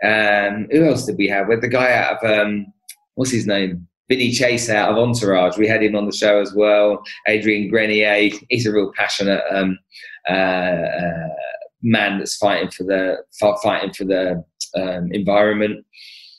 Um, who else did we have? We had the guy out of um, what's his name? Vinny Chase out of Entourage. We had him on the show as well. Adrian Grenier. He's a real passionate um, uh, uh, man that's fighting for the fighting for the um, environment.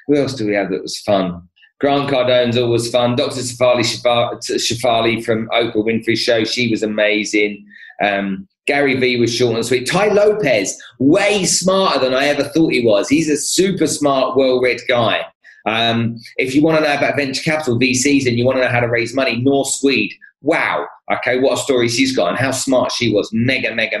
Who else do we have that was fun? Grant Cardone's always fun. Dr. Shefali Shefali from Oprah Winfrey Show, she was amazing. Um, Gary Vee was short and sweet. Tai Lopez, way smarter than I ever thought he was. He's a super smart, well read guy. Um, if you want to know about venture capital VCs and you want to know how to raise money, North Swede, wow. Okay, what a story she's got and how smart she was. Mega, mega,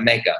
mega.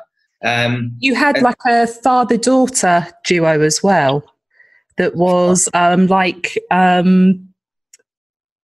Um, you had like a father daughter duo as well that was um, like um,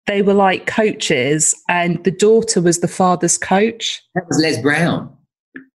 they were like coaches, and the daughter was the father's coach. That was Les Brown.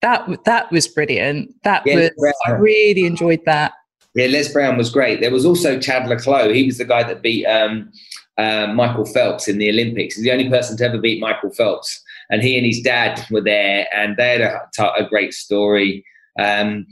That that was brilliant. That yeah, was I really enjoyed that. Yeah, Les Brown was great. There was also Chad le Clos. He was the guy that beat um, uh, Michael Phelps in the Olympics. He's the only person to ever beat Michael Phelps. And he and his dad were there, and they had a, a great story. Um,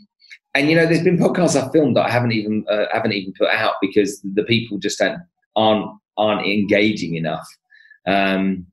and you know, there's been podcasts I've filmed that I haven't even uh, haven't even put out because the people just aren't aren't engaging enough. Um,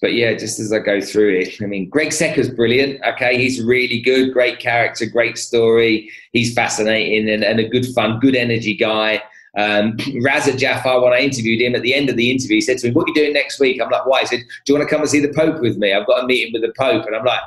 but yeah, just as I go through it, I mean, Greg Secker's brilliant. Okay, he's really good, great character, great story. He's fascinating and, and a good fun, good energy guy. Um, Raza Jafar, when I interviewed him at the end of the interview, he said to me, What are you doing next week? I'm like, Why? He said, Do you want to come and see the Pope with me? I've got a meeting with the Pope. And I'm like,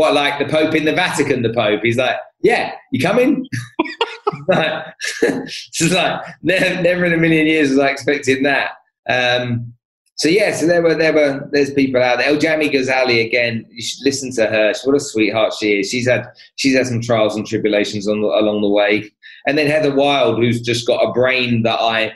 What, like the Pope in the Vatican, the Pope? He's like, Yeah, you coming? it's like, never, never in a million years was I expecting that. Um, so yeah, so there were there were there's people out there. El Jami Ghazali again. You should listen to her. What a sweetheart she is. She's had she's had some trials and tribulations on along the way. And then Heather Wild, who's just got a brain that I,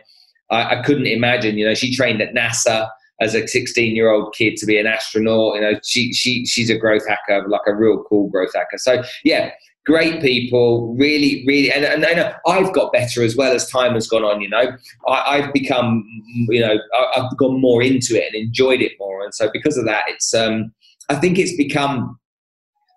I, I couldn't imagine. You know, she trained at NASA as a 16 year old kid to be an astronaut. You know, she she she's a growth hacker, like a real cool growth hacker. So yeah, great people, really, really, and, and, and I've got better as well as time has gone on. You know, I, have become, you know, I, have gone more into it and enjoyed it more, and so because of that, it's, um, I think it's become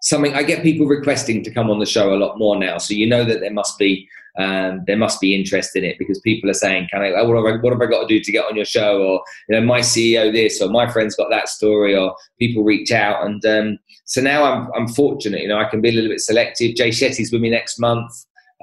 something. I get people requesting to come on the show a lot more now, so you know that there must be um, there must be interest in it because people are saying, "Can I? What have I, what have I got to do to get on your show?" Or you know, my CEO this, or my friend's got that story, or people reach out, and um, so now I'm I'm fortunate. You know, I can be a little bit selective. Jay Shetty's with me next month.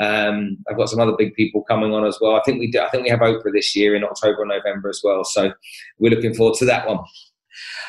Um, I've got some other big people coming on as well. I think we do, I think we have Oprah this year in October and November as well. So we're looking forward to that one.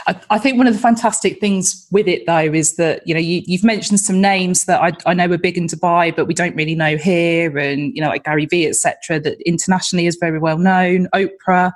I, I, think one of the fantastic things with it though is that you know you, have mentioned some names that I, I, know are big in Dubai, but we don't really know here, and you know like Gary Vee, etc. That internationally is very well known. Oprah.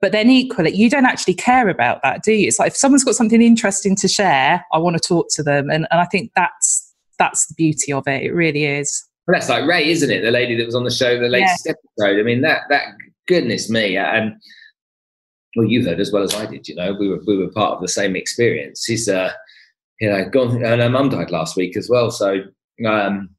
But then equally, you don't actually care about that, do you? It's like if someone's got something interesting to share, I want to talk to them, and, and I think that's that's the beauty of it. It really is. Well, that's like Ray, isn't it? The lady that was on the show, the latest yeah. episode. I mean, that that goodness me, and well, you heard as well as I did. You know, we were we were part of the same experience. He's uh, you know, gone, and her mum died last week as well. So, um,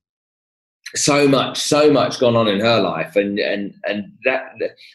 so much, so much gone on in her life, and and and that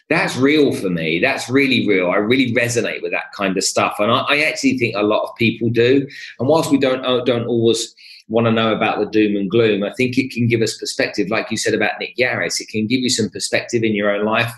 that's real for me. That's really real. I really resonate with that kind of stuff, and I, I actually think a lot of people do. And whilst we don't uh, don't always want to know about the doom and gloom, I think it can give us perspective, like you said about Nick Yarris. It can give you some perspective in your own life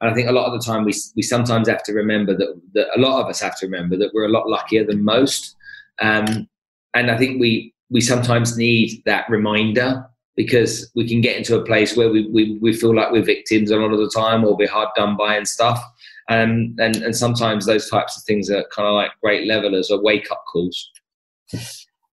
and I think a lot of the time we, we sometimes have to remember that, that a lot of us have to remember that we're a lot luckier than most. Um, and I think we, we sometimes need that reminder because we can get into a place where we, we, we feel like we're victims a lot of the time or we're hard done by and stuff. Um, and, and sometimes those types of things are kind of like great levelers or wake up calls.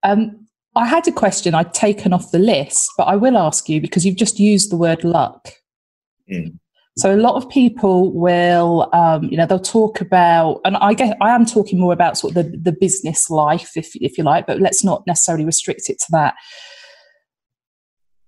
Um, I had a question I'd taken off the list, but I will ask you because you've just used the word luck. Mm. So a lot of people will, um, you know, they'll talk about, and I guess I am talking more about sort of the, the business life, if if you like, but let's not necessarily restrict it to that.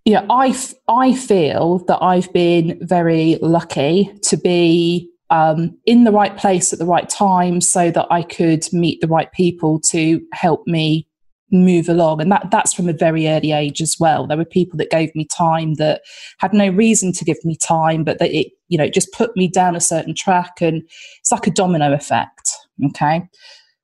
Yeah, I I feel that I've been very lucky to be um, in the right place at the right time, so that I could meet the right people to help me move along. And that that's from a very early age as well. There were people that gave me time that had no reason to give me time but that it you know it just put me down a certain track and it's like a domino effect okay?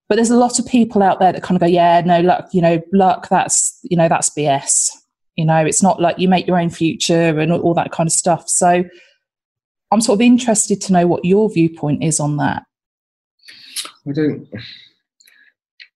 But there's a lot of people out there that kind of go yeah no luck you know luck that's you know that's bs you know it's not like you make your own future and all, all that kind of stuff. So i'm sort of interested to know what your viewpoint is on that. I don't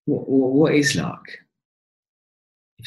what, what is luck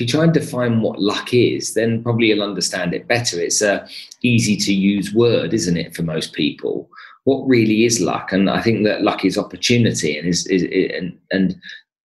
if you try and define what luck is, then probably you'll understand it better. It's a easy to use word, isn't it, for most people? What really is luck? And I think that luck is opportunity, and is, is, is and, and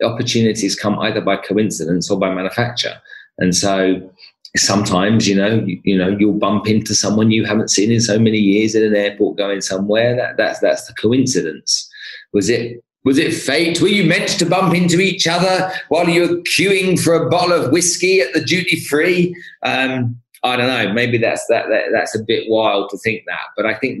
opportunities come either by coincidence or by manufacture. And so sometimes, you know, you, you, know, you'll bump into someone you haven't seen in so many years in an airport going somewhere. That that's that's the coincidence. Was it Was it fate? Were you meant to bump into each other while you were queuing for a bottle of whiskey at the duty free? Um, I don't know. Maybe that's that, that, That's a bit wild to think that. But I think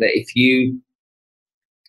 that if you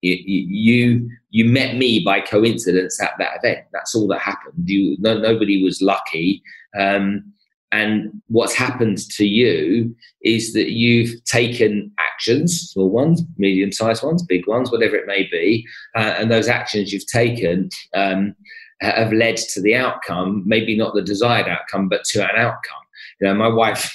you you met me by coincidence at that event. That's all that happened. You no, nobody was lucky. Um, and what's happened to you is that you've taken actions, small ones, medium sized ones, big ones, whatever it may be. Uh, and those actions you've taken um, have led to the outcome, maybe not the desired outcome, but to an outcome. You know, my wife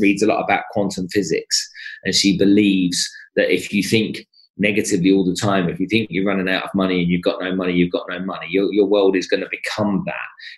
reads a lot about quantum physics, and she believes that if you think negatively all the time. If you think you're running out of money and you've got no money, you've got no money. Your, your world is going to become that.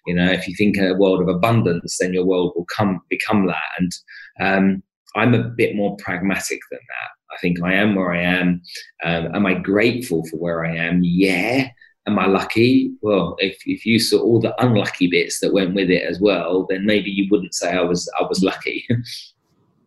You know, if you think in a world of abundance, then your world will come become that. And um, I'm a bit more pragmatic than that. I think I am where I am. Um, am I grateful for where I am? Yeah. Am I lucky? Well, if, if you saw all the unlucky bits that went with it as well, then maybe you wouldn't say I was I was lucky.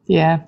Yeah,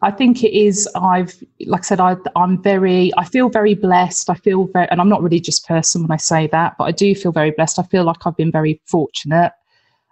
I think it is. I've, like I said, I, I'm very, I feel very blessed. I feel very, and I'm not a religious person when I say that, but I do feel very blessed. I feel like I've been very fortunate.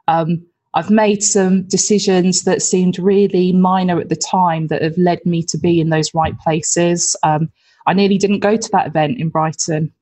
Um, I've made some decisions that seemed really minor at the time that have led me to be in those right places. Um, I nearly didn't go to that event in Brighton.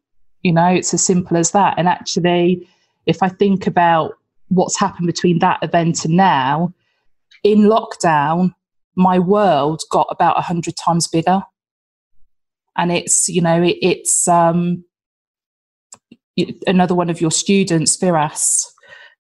You know, it's as simple as that. And actually, if I think about what's happened between that event and now, in lockdown, my world got about a hundred times bigger. And it's, you know, it, it's um, another one of your students, Firas,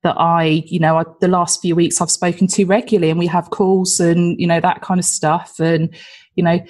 that I, you know, I, the last few weeks I've spoken to regularly and we have calls and, you know, that kind of stuff. And, you know,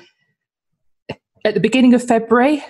at the beginning of February,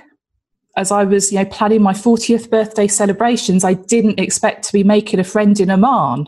as I was, you know, planning my 40th birthday celebrations, I didn't expect to be making a friend in Oman.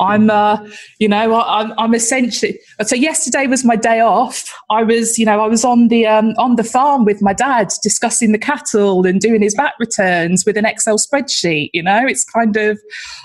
I'm, uh, you know, I'm, I'm essentially. So yesterday was my day off. I was, you know, I was on the um, on the farm with my dad discussing the cattle and doing his VAT returns with an Excel spreadsheet. You know, it's kind of,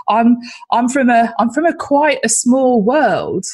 I'm I'm from a I'm from a quite a small world.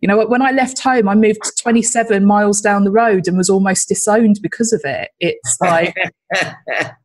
You know, when I left home, I moved 27 miles down the road and was almost disowned because of it. It's like.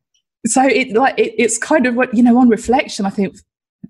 so it like it, it's kind of what you know on reflection i think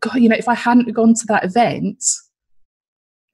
God, you know, if I hadn't gone to that event,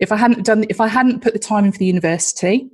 if I hadn't done, if I hadn't put the time in for the university,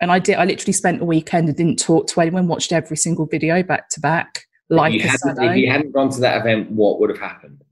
and I did, I literally spent a weekend and didn't talk to anyone, watched every single video back to back. Like if you, if you hadn't gone to that event, what would have happened?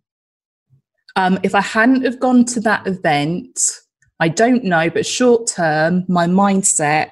Um, if I hadn't have gone to that event, I don't know, but short term, my mindset.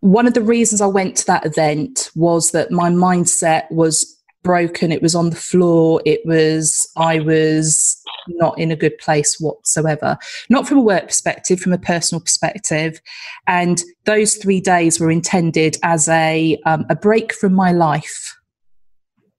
One of the reasons I went to that event was that my mindset was broken. It was on the floor. It was, I was not in a good place whatsoever. Not from a work perspective, from a personal perspective. And those three days were intended as a, um, a break from my life.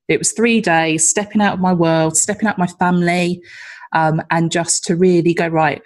It was three days stepping out of my world, stepping out of my family, um, and just to really go, right,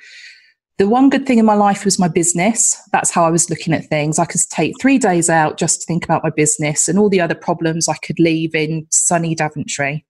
the one good thing in my life was my business. That's how I was looking at things. I could take three days out just to think about my business and all the other problems I could leave in sunny Daventry.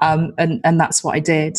Um, and, and that's what I did.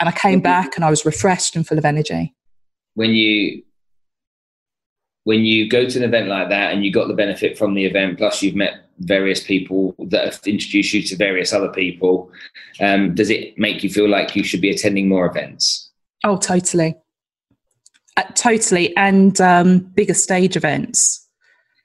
And I came back and I was refreshed and full of energy. When you when you go to an event like that and you got the benefit from the event, plus you've met various people that have introduced you to various other people, um, does it make you feel like you should be attending more events? Oh, totally. Uh, totally. And um, bigger stage events.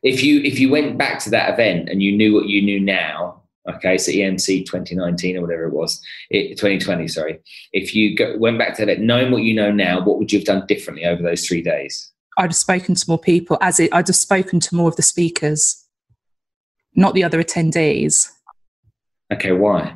If you if you went back to that event and you knew what you knew now, okay, so EMC 2019 or whatever it was, it, 2020, sorry. If you go, went back to that, knowing what you know now, what would you have done differently over those three days? I'd have spoken to more people. As it, I'd have spoken to more of the speakers, not the other attendees. Okay, why?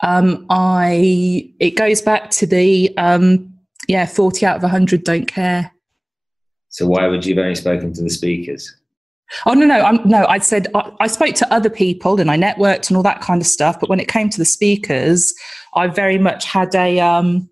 Um, I it goes back to the um, yeah, forty out of hundred don't care. So why would you have only spoken to the speakers? Oh no, no, I'm, no. I said I, I, spoke to other people and I networked and all that kind of stuff. But when it came to the speakers, I very much had a, um,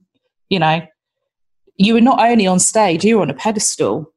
you know, you were not only on stage, you were on a pedestal.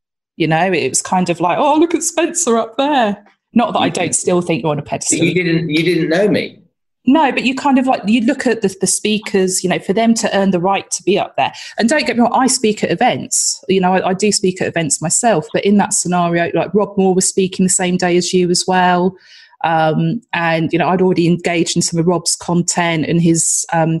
You know, it was kind of like, oh, look at Spencer up there. Not that I don't still think you're on a pedestal. You didn't. You didn't know me. No, but you kind of like you look at the, the speakers, you know, for them to earn the right to be up there. And don't get me wrong, I speak at events. You know, I, I do speak at events myself. But in that scenario, like Rob Moore was speaking the same day as you as well. Um, and you know, I'd already engaged in some of Rob's content and his um,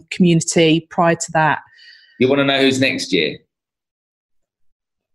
community prior to that. You want to know who's next year?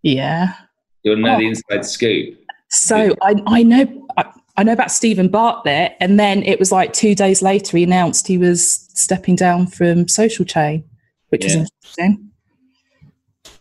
Yeah. You want to know oh. the inside scoop? So I, I know I, I, know about Steven Bartlett, and then it was like two days later he announced he was stepping down from Social Chain, which yeah. is interesting.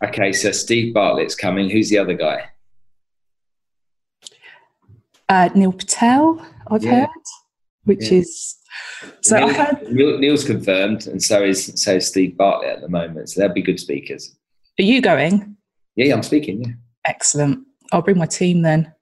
Okay, so Steve Bartlett's coming. Who's the other guy? Uh, Neil Patel, I've yeah. heard, which yeah. is so Neil, I heard Neil, Neil's confirmed, and so is so is Steve Bartlett at the moment. So they'll be good speakers. Are you going? Yeah, I'm speaking. Yeah, excellent. I'll bring my team then.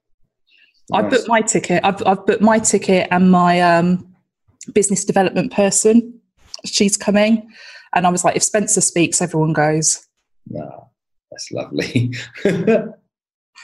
Nice. I booked my ticket. I've, I've booked my ticket and my um, business development person. She's coming, and I was like, if Spencer speaks, everyone goes. No, that's lovely.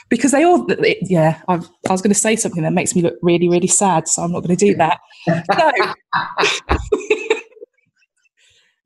because they all, yeah, i i was going to say something that makes me look really, really sad, so I'm not going to do that. So,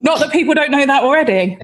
not that people don't know that already.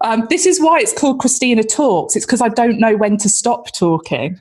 Um, this is why it's called Christina Talks. It's because I don't know when to stop talking.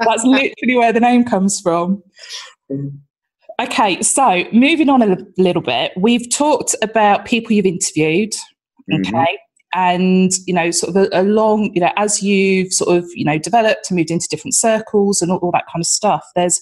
That's literally where the name comes from. Okay, so moving on a little bit, we've talked about people you've interviewed. Mm-hmm. Okay. Mm-hmm and you know sort of along you know as you've sort of you know developed and moved into different circles and all, all, that kind of stuff there's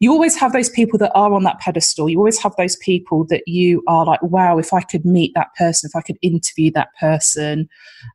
you always have those people that are on that pedestal. You always have those people that you are like wow if i could meet that person if i could interview that person.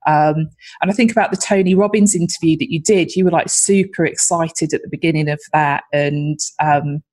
Um, and i think about the tony robbins interview that you did. You were like super excited at the beginning of that and um,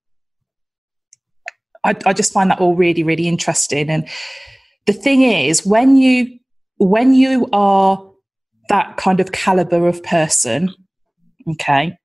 I, I just find that all really really interesting. And the thing is when you when you are that kind of caliber of person, okay,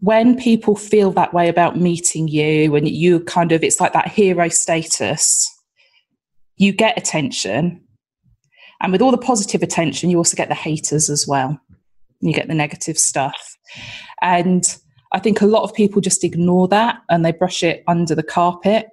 when people feel that way about meeting you and you kind of, it's like that hero status, you get attention. And with all the positive attention, you also get the haters as well. You get the negative stuff. And I think a lot of people just ignore that and they brush it under the carpet.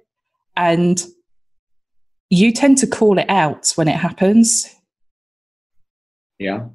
And you tend to call it out when it happens. Yeah.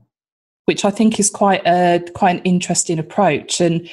Which I think is quite a quite an interesting approach. And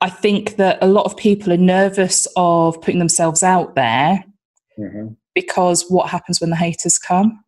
I think that a lot of people are nervous of putting themselves out there mm-hmm. because what happens when the haters come?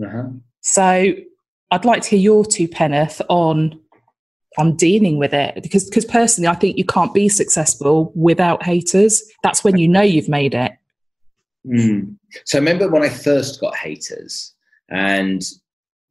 Mm-hmm. So I'd like to hear your two penneth on on dealing with it because because personally I think you can't be successful without haters. That's when you know you've made it. Mm. So I remember when I first got haters, and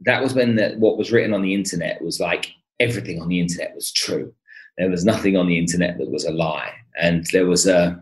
that was when the, what was written on the internet was like everything on the internet was true. There was nothing on the internet that was a lie, and there was a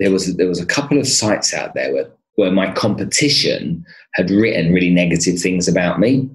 there was a, there was a couple of sites out there where where my competition had written really negative things about me.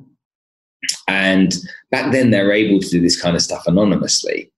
And back then, they were able to do this kind of stuff anonymously.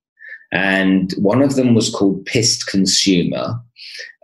And one of them was called Pissed Consumer.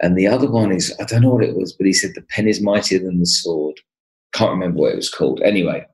And the other one is, I don't know what it was, but he said, The pen is mightier than the sword. Can't remember what it was called. Anyway,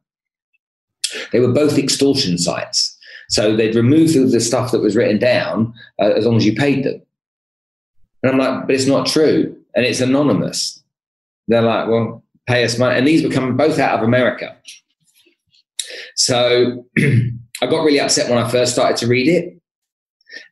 they were both extortion sites. So they'd remove the stuff that was written down uh, as long as you paid them. And I'm like, but it's not true. And it's anonymous. They're like, well, pay us money. And these were coming both out of America. So I got really upset when I first started to read it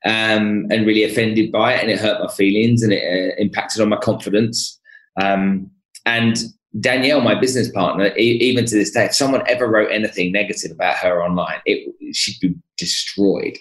um, and really offended by it. And it hurt my feelings and it uh, impacted on my confidence. Um, and Danielle, my business partner, even to this day, if someone ever wrote anything negative about her online, it, she'd be destroyed.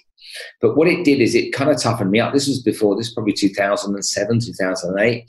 But what it did is it kind of toughened me up. This was before, this probably 2007, 2008.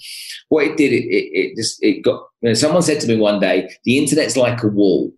What it did, it, it, it just, it got, you know, someone said to me one day, the internet's like a wall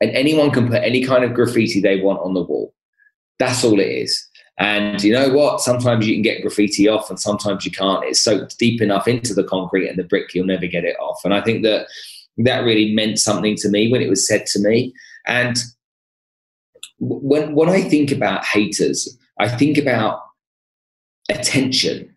and anyone can put any kind of graffiti they want on the wall. That's all it is. And you know what? Sometimes you can get graffiti off and sometimes you can't. It's soaked deep enough into the concrete and the brick, you'll never get it off. And I think that that really meant something to me when it was said to me. And when, when I think about haters, I think about attention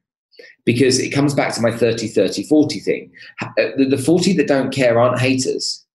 because it comes back to my 30, 30, 40 thing. Uh, the 40 that don't care aren't haters.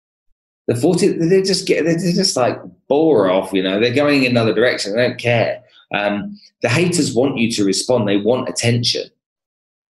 The 40, they just get, they're just like bore off, you know, they're going in another direction. They don't care. Um, the haters want you to respond, they want attention.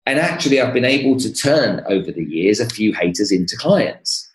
And actually, I've been able to turn over the years a few haters into clients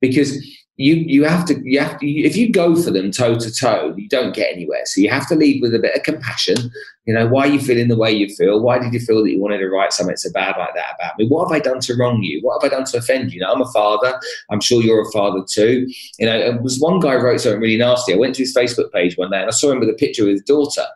because you you have to you have to if you go for them toe to toe you don't get anywhere. So you have to lead with a bit of compassion. You know why are you feeling the way you feel? Why did you feel that you wanted to write something so bad like that about me? What have i done to wrong you? What have i done to offend you, i'm a father. I'm sure you're a father too. You know and was one guy wrote something really nasty. I went to his facebook page one day and i saw him with a picture of his daughter.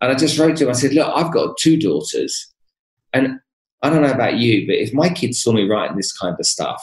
And i just wrote to him i said look i've got two daughters and i don't know about you but if my kids saw me writing this kind of stuff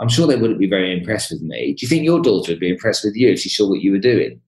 I'm sure they wouldn't be very impressed with me. Do you think your daughter would be impressed with you if she saw what you were doing?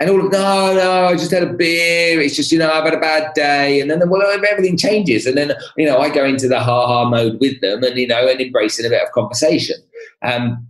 And all of no, no, I just had a beer. It's just you know I've had a bad day, and then well everything changes, and then you know I go into the ha ha mode with them, and you know and embracing a bit of conversation. Um,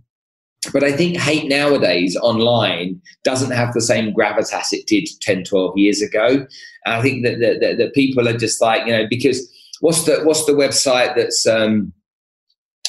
but I think hate nowadays online doesn't have the same gravitas it did 10, 12 years ago. And I think that, that, that, people are just like, you know, because what's the what's the website that's um,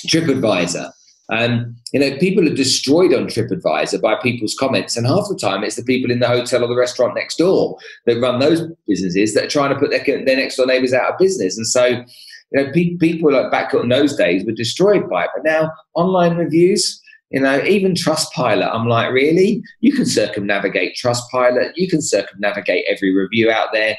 TripAdvisor? Um, you know, people are destroyed on TripAdvisor by people's comments, and half the time it's the people in the hotel or the restaurant next door that run those businesses that are trying to put their, their next door neighbours out of business. And so, you know, pe- people like back in those days were destroyed by it. But now, online reviews, you know, even Trustpilot, I'm like, really? You can circumnavigate Trustpilot. You can circumnavigate every review out there.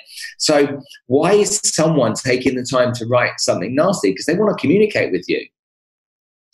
So why is someone taking the time to write something nasty? Because they want to communicate with you.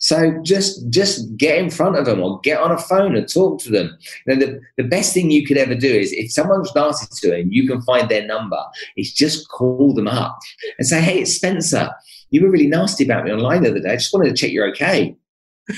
So just just get in front of them or get on a phone and talk to them. You know, the, the best thing you could ever do is if someone's nasty to them, you can find their number, is just call them up and say, Hey, it's Spencer. You were really nasty about me online the other day. I just wanted to check you're okay.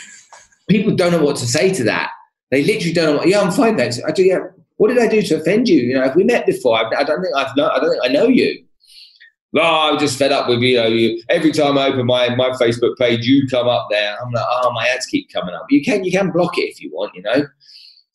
People don't know what to say to that. They literally don't know what, yeah, I'm fine, thanks. I do, yeah. What did I do to offend you? You know, have we met before? I, I don't think I've I don't think I know you oh, I'm just fed up with you know you. Every time I open my my Facebook page, you come up there. I'm like, oh, my ads keep coming up. You can you can block it if you want, you know.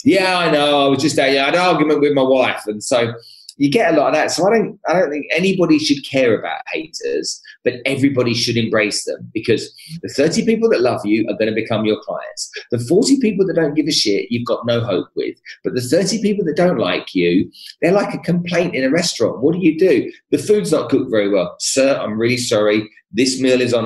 Yeah, I know. I was just. Yeah, I had an argument with my wife, and so you get a lot of that. So I don't I don't think anybody should care about haters, but everybody should embrace them because the 30 people that love you are going to become your clients. The 40 people that don't give a shit, you've got no hope with. But the 30 people that don't like you, they're like a complaint in a restaurant. What do you do? The food's not cooked very well. Sir, I'm really sorry. This meal is on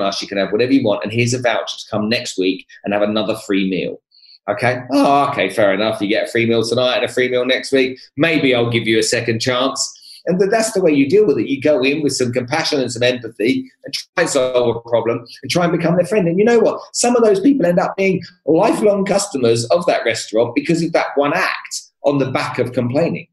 us. You can have whatever you want. And here's a voucher to come next week and have another free meal. Okay. Oh, okay. Fair enough. You get a free meal tonight and a free meal next week. Maybe I'll give you a second chance. And that's the way you deal with it. You go in with some compassion and some empathy and try and solve a problem and try and become their friend. And you know what? Some of those people end up being lifelong customers of that restaurant because of that one act on the back of complaining.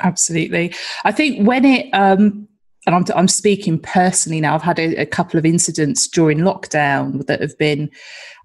Absolutely. I think when it, um, and I'm, I'm speaking personally now, I've had a, a couple of incidents during lockdown that have been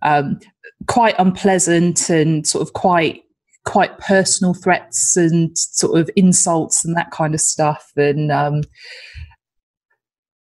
um, quite unpleasant and sort of quite quite personal threats and sort of insults and that kind of stuff. And um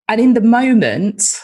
and in the moment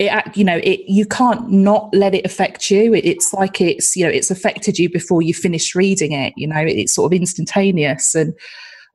it you know it you can't not let it affect you. It, it's like it's you know it's affected you before you finish reading it you know it's sort of instantaneous. And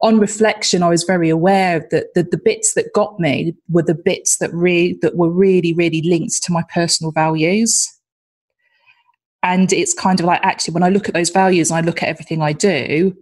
on reflection, I was very aware that the, the bits that got me were the bits that re- that were really, really linked to my personal values. And it's kind of like actually, when I look at those values and I look at everything I do,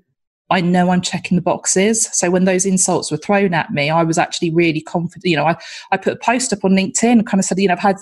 I know I'm checking the boxes. So when those insults were thrown at me, I was actually really confident. You know, I, I put a post up on LinkedIn and kind of said, you know, I've had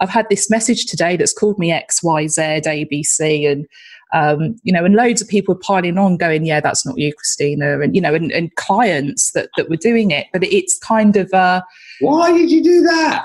I've had this message today that's called me X, Y, Z, A, B, C, and um, you know, and loads of people piling on, going, "Yeah, that's not you, Christina," and you know, and, and clients that that were doing it. But it's kind of uh, why did you do that?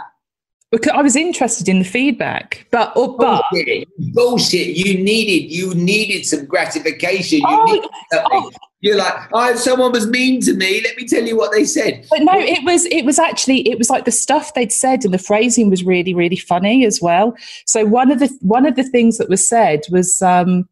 Because I was interested in the feedback, but or, but bullshit. bullshit. You needed you needed some gratification. You oh, oh. You're like, oh, someone was mean to me. Let me tell you what they said. But no, it was it was actually it was like the stuff they'd said, and the phrasing was really really funny as well. So one of the one of the things that was said was, um,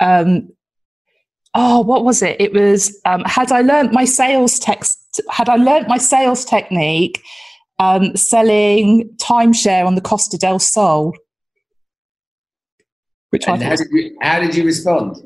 um, oh, what was it? It was um, had I learned my sales text, had I learned my sales technique um, selling timeshare on the Costa del Sol. Which and I how did, you, how did you respond?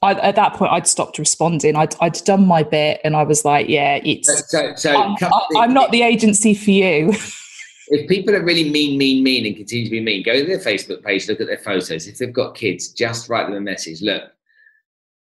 I, at that point, I'd stopped responding. I'd, I'd done my bit, and I was like, "Yeah, it's. So, so I'm, I, am not the agency for you." if people are really mean, mean, mean, and continue to be mean, go to their Facebook page, look at their photos. If they've got kids, just write them a message. Look,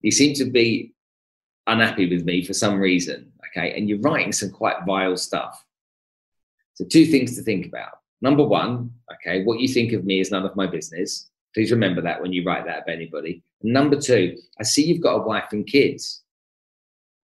you seem to be unhappy with me for some reason, okay, and you're writing some quite vile stuff. So, two things to think about. Number one, okay, what you think of me is none of my business. Please remember that when you write that about anybody. Number two, I see you've got a wife and kids.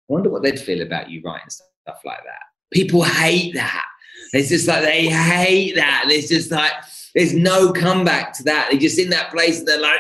I wonder what they'd feel about you writing stuff like that. People hate that. It's just like they hate that. It's just like there's no comeback to that. They're just in that place and they're like,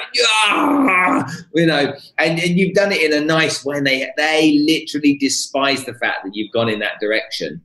you know, and, and you've done it in a nice way. And they they literally despise the fact that you've gone in that direction.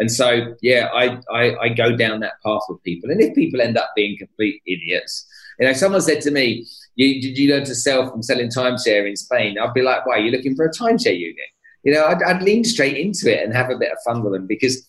And so, yeah, I, I, I go down that path with people. And if people end up being complete idiots, you know, someone said to me, you, did you learn to sell from selling timeshare in Spain? I'd be like, why, are you looking for a timeshare unit? You know, I'd, I'd lean straight into it and have a bit of fun with them because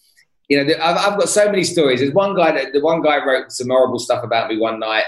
you know, I've, I've, got so many stories. There's one guy that the one guy wrote some horrible stuff about me one night,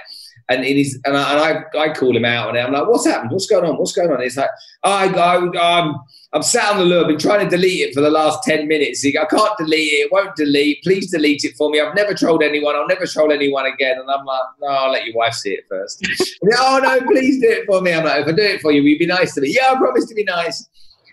and in his and I, and I, I call him out, and I'm like, "What's happened? What's going on? What's going on?" And he's like, oh, I, I, I'm I'm sat on the lure. I've been trying to delete it for the last ten minutes. I can't delete it. It won't delete. Please delete it for me. I've never trolled anyone. I'll never troll anyone again. And I'm like, no, I'll let your wife see it first. oh no, please do it for me. I'm like, if I do it for you, will you be nice to me? Yeah, I promise to be nice.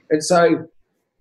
And so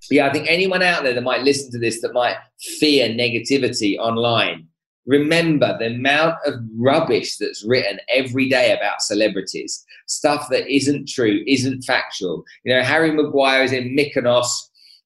yeah, I think anyone out there that might listen to this that might fear negativity online, remember the amount of rubbish that's written every day about celebrities, stuff that isn't true, isn't factual. You know, Harry Maguire is in Mykonos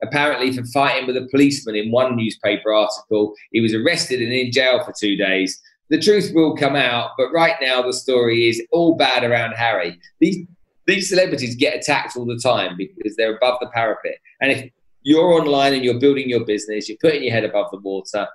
apparently for fighting with a policeman in one newspaper article. He was arrested and in jail for two days. The truth will come out, but right now the story is all bad around Harry. These these celebrities get attacked all the time because they're above the parapet. And if you're online and you're building your business, you're putting your head above the water.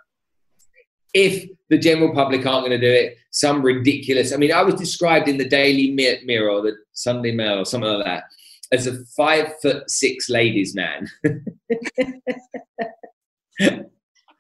If the general public aren't going to do it, some ridiculous. I mean, I was described in the Daily Mirror or the Sunday Mail or something like that as a five foot six ladies man. did,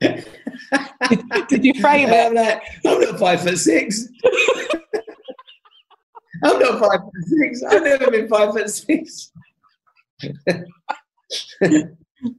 did, you frame it? I'm, like, I'm not five foot six. I'm not five foot six. I've never been five foot six.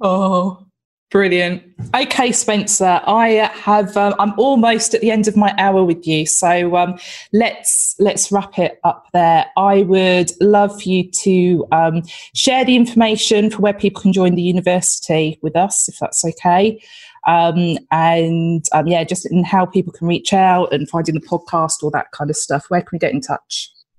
Oh, brilliant. Okay, Spencer, I have. Um, I'm almost at the end of my hour with you, so um, let's let's wrap it up there. I would love for you to um, share the information for where people can join the university with us, if that's okay. Um, and um, yeah, just in how people can reach out and finding the podcast, all that kind of stuff. Where can we get in touch?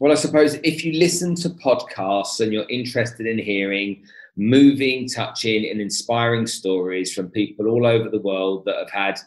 Well, I suppose if you listen to podcasts and you're interested in hearing moving, touching, and inspiring stories from people all over the world that have had,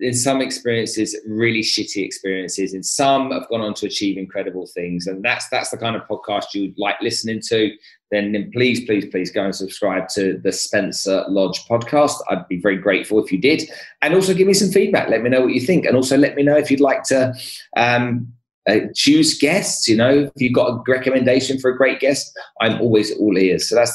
in some experiences, really shitty experiences. In some, have gone on to achieve incredible things. And that's that's the kind of podcast you'd like listening to. Then, then please, please, please go and subscribe to the Spencer Lodge podcast. I'd be very grateful if you did. And also give me some feedback. Let me know what you think. And also let me know if you'd like to um, uh, choose guests. You know, if you've got a recommendation for a great guest, I'm always all ears. So that's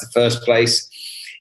the first place.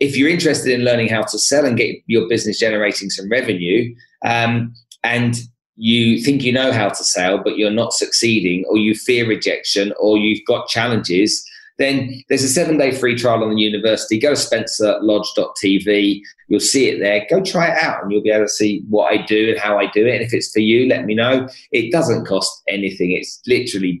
If you're interested in learning how to sell and get your business generating some revenue, um, and you think you know how to sell, but you're not succeeding, or you fear rejection, or you've got challenges, then there's a seven day free trial on the university. Go to spencerlodge.tv. You'll see it there. Go try it out and you'll be able to see what I do and how I do it. And if it's for you, let me know. It doesn't cost anything, it's literally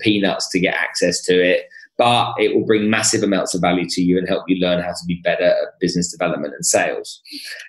peanuts to get access to it. But it will bring massive amounts of value to you and help you learn how to be better at business development and sales.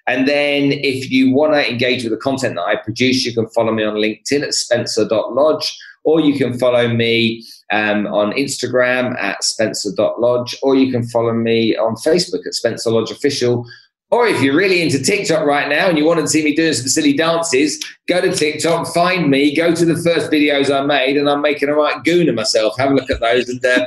And then, if you want to engage with the content that I produce, you can follow me on LinkedIn at spencer.lodge or you can follow me um, on Instagram at spencer.lodge, or you can follow me on Facebook at Spencer Lodge Official. Or if you're really into TikTok right now and you want to see me doing some silly dances, go to TikTok, find me, go to the first videos I made, and I'm making a right goon of myself. Have a look at those and uh,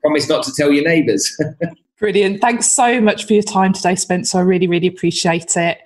promise not to tell your neighbours. Brilliant. Thanks so much for your time today, Spencer. I really, really appreciate it.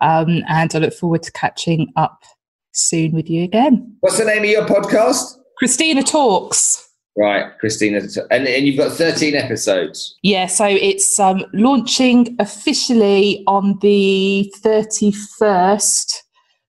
Um, and I look forward to catching up soon with you again. What's the name of your podcast? Christina Talks. Right, Christina, and, and you've got 13 episodes. Yeah, so it's um, launching officially on the 31st.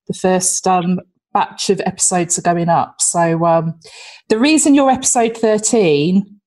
The first um, batch of episodes are going up. So um, the reason you're episode 13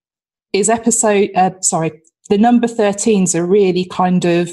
is episode, uh, sorry, the number 13s are really kind of,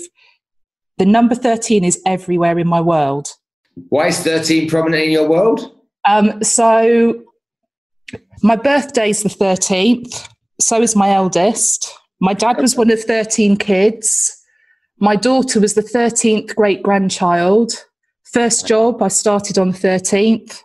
the number 13 is everywhere in my world. Why is 13 prominent in your world? Um, so my birthday's the 13th. So is my eldest. My dad was one of 13 kids. My daughter was the 13th great grandchild. First job, I started on the 13th.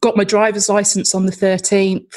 got my driver's license on the 13th.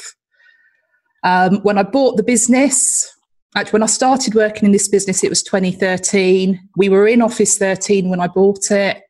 Um, when I bought the business, actually, when I started working in this business, it was 2013. We were in Office 13 when I bought it.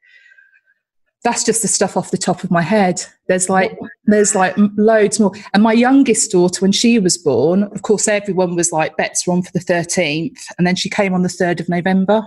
That's just the stuff off the top of my head. There's like there's like loads more. And my youngest daughter, when she was born, of course, everyone was like, "Bets are on for the 13th," and then she came on the 3rd of November.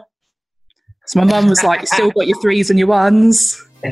So my mum was like, "You "Still got your threes and your ones."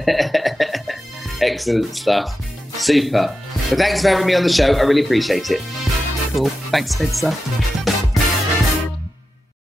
Excellent stuff. Super. But thanks for having me on the show. I really appreciate it. Cool. Thanks, Spencer.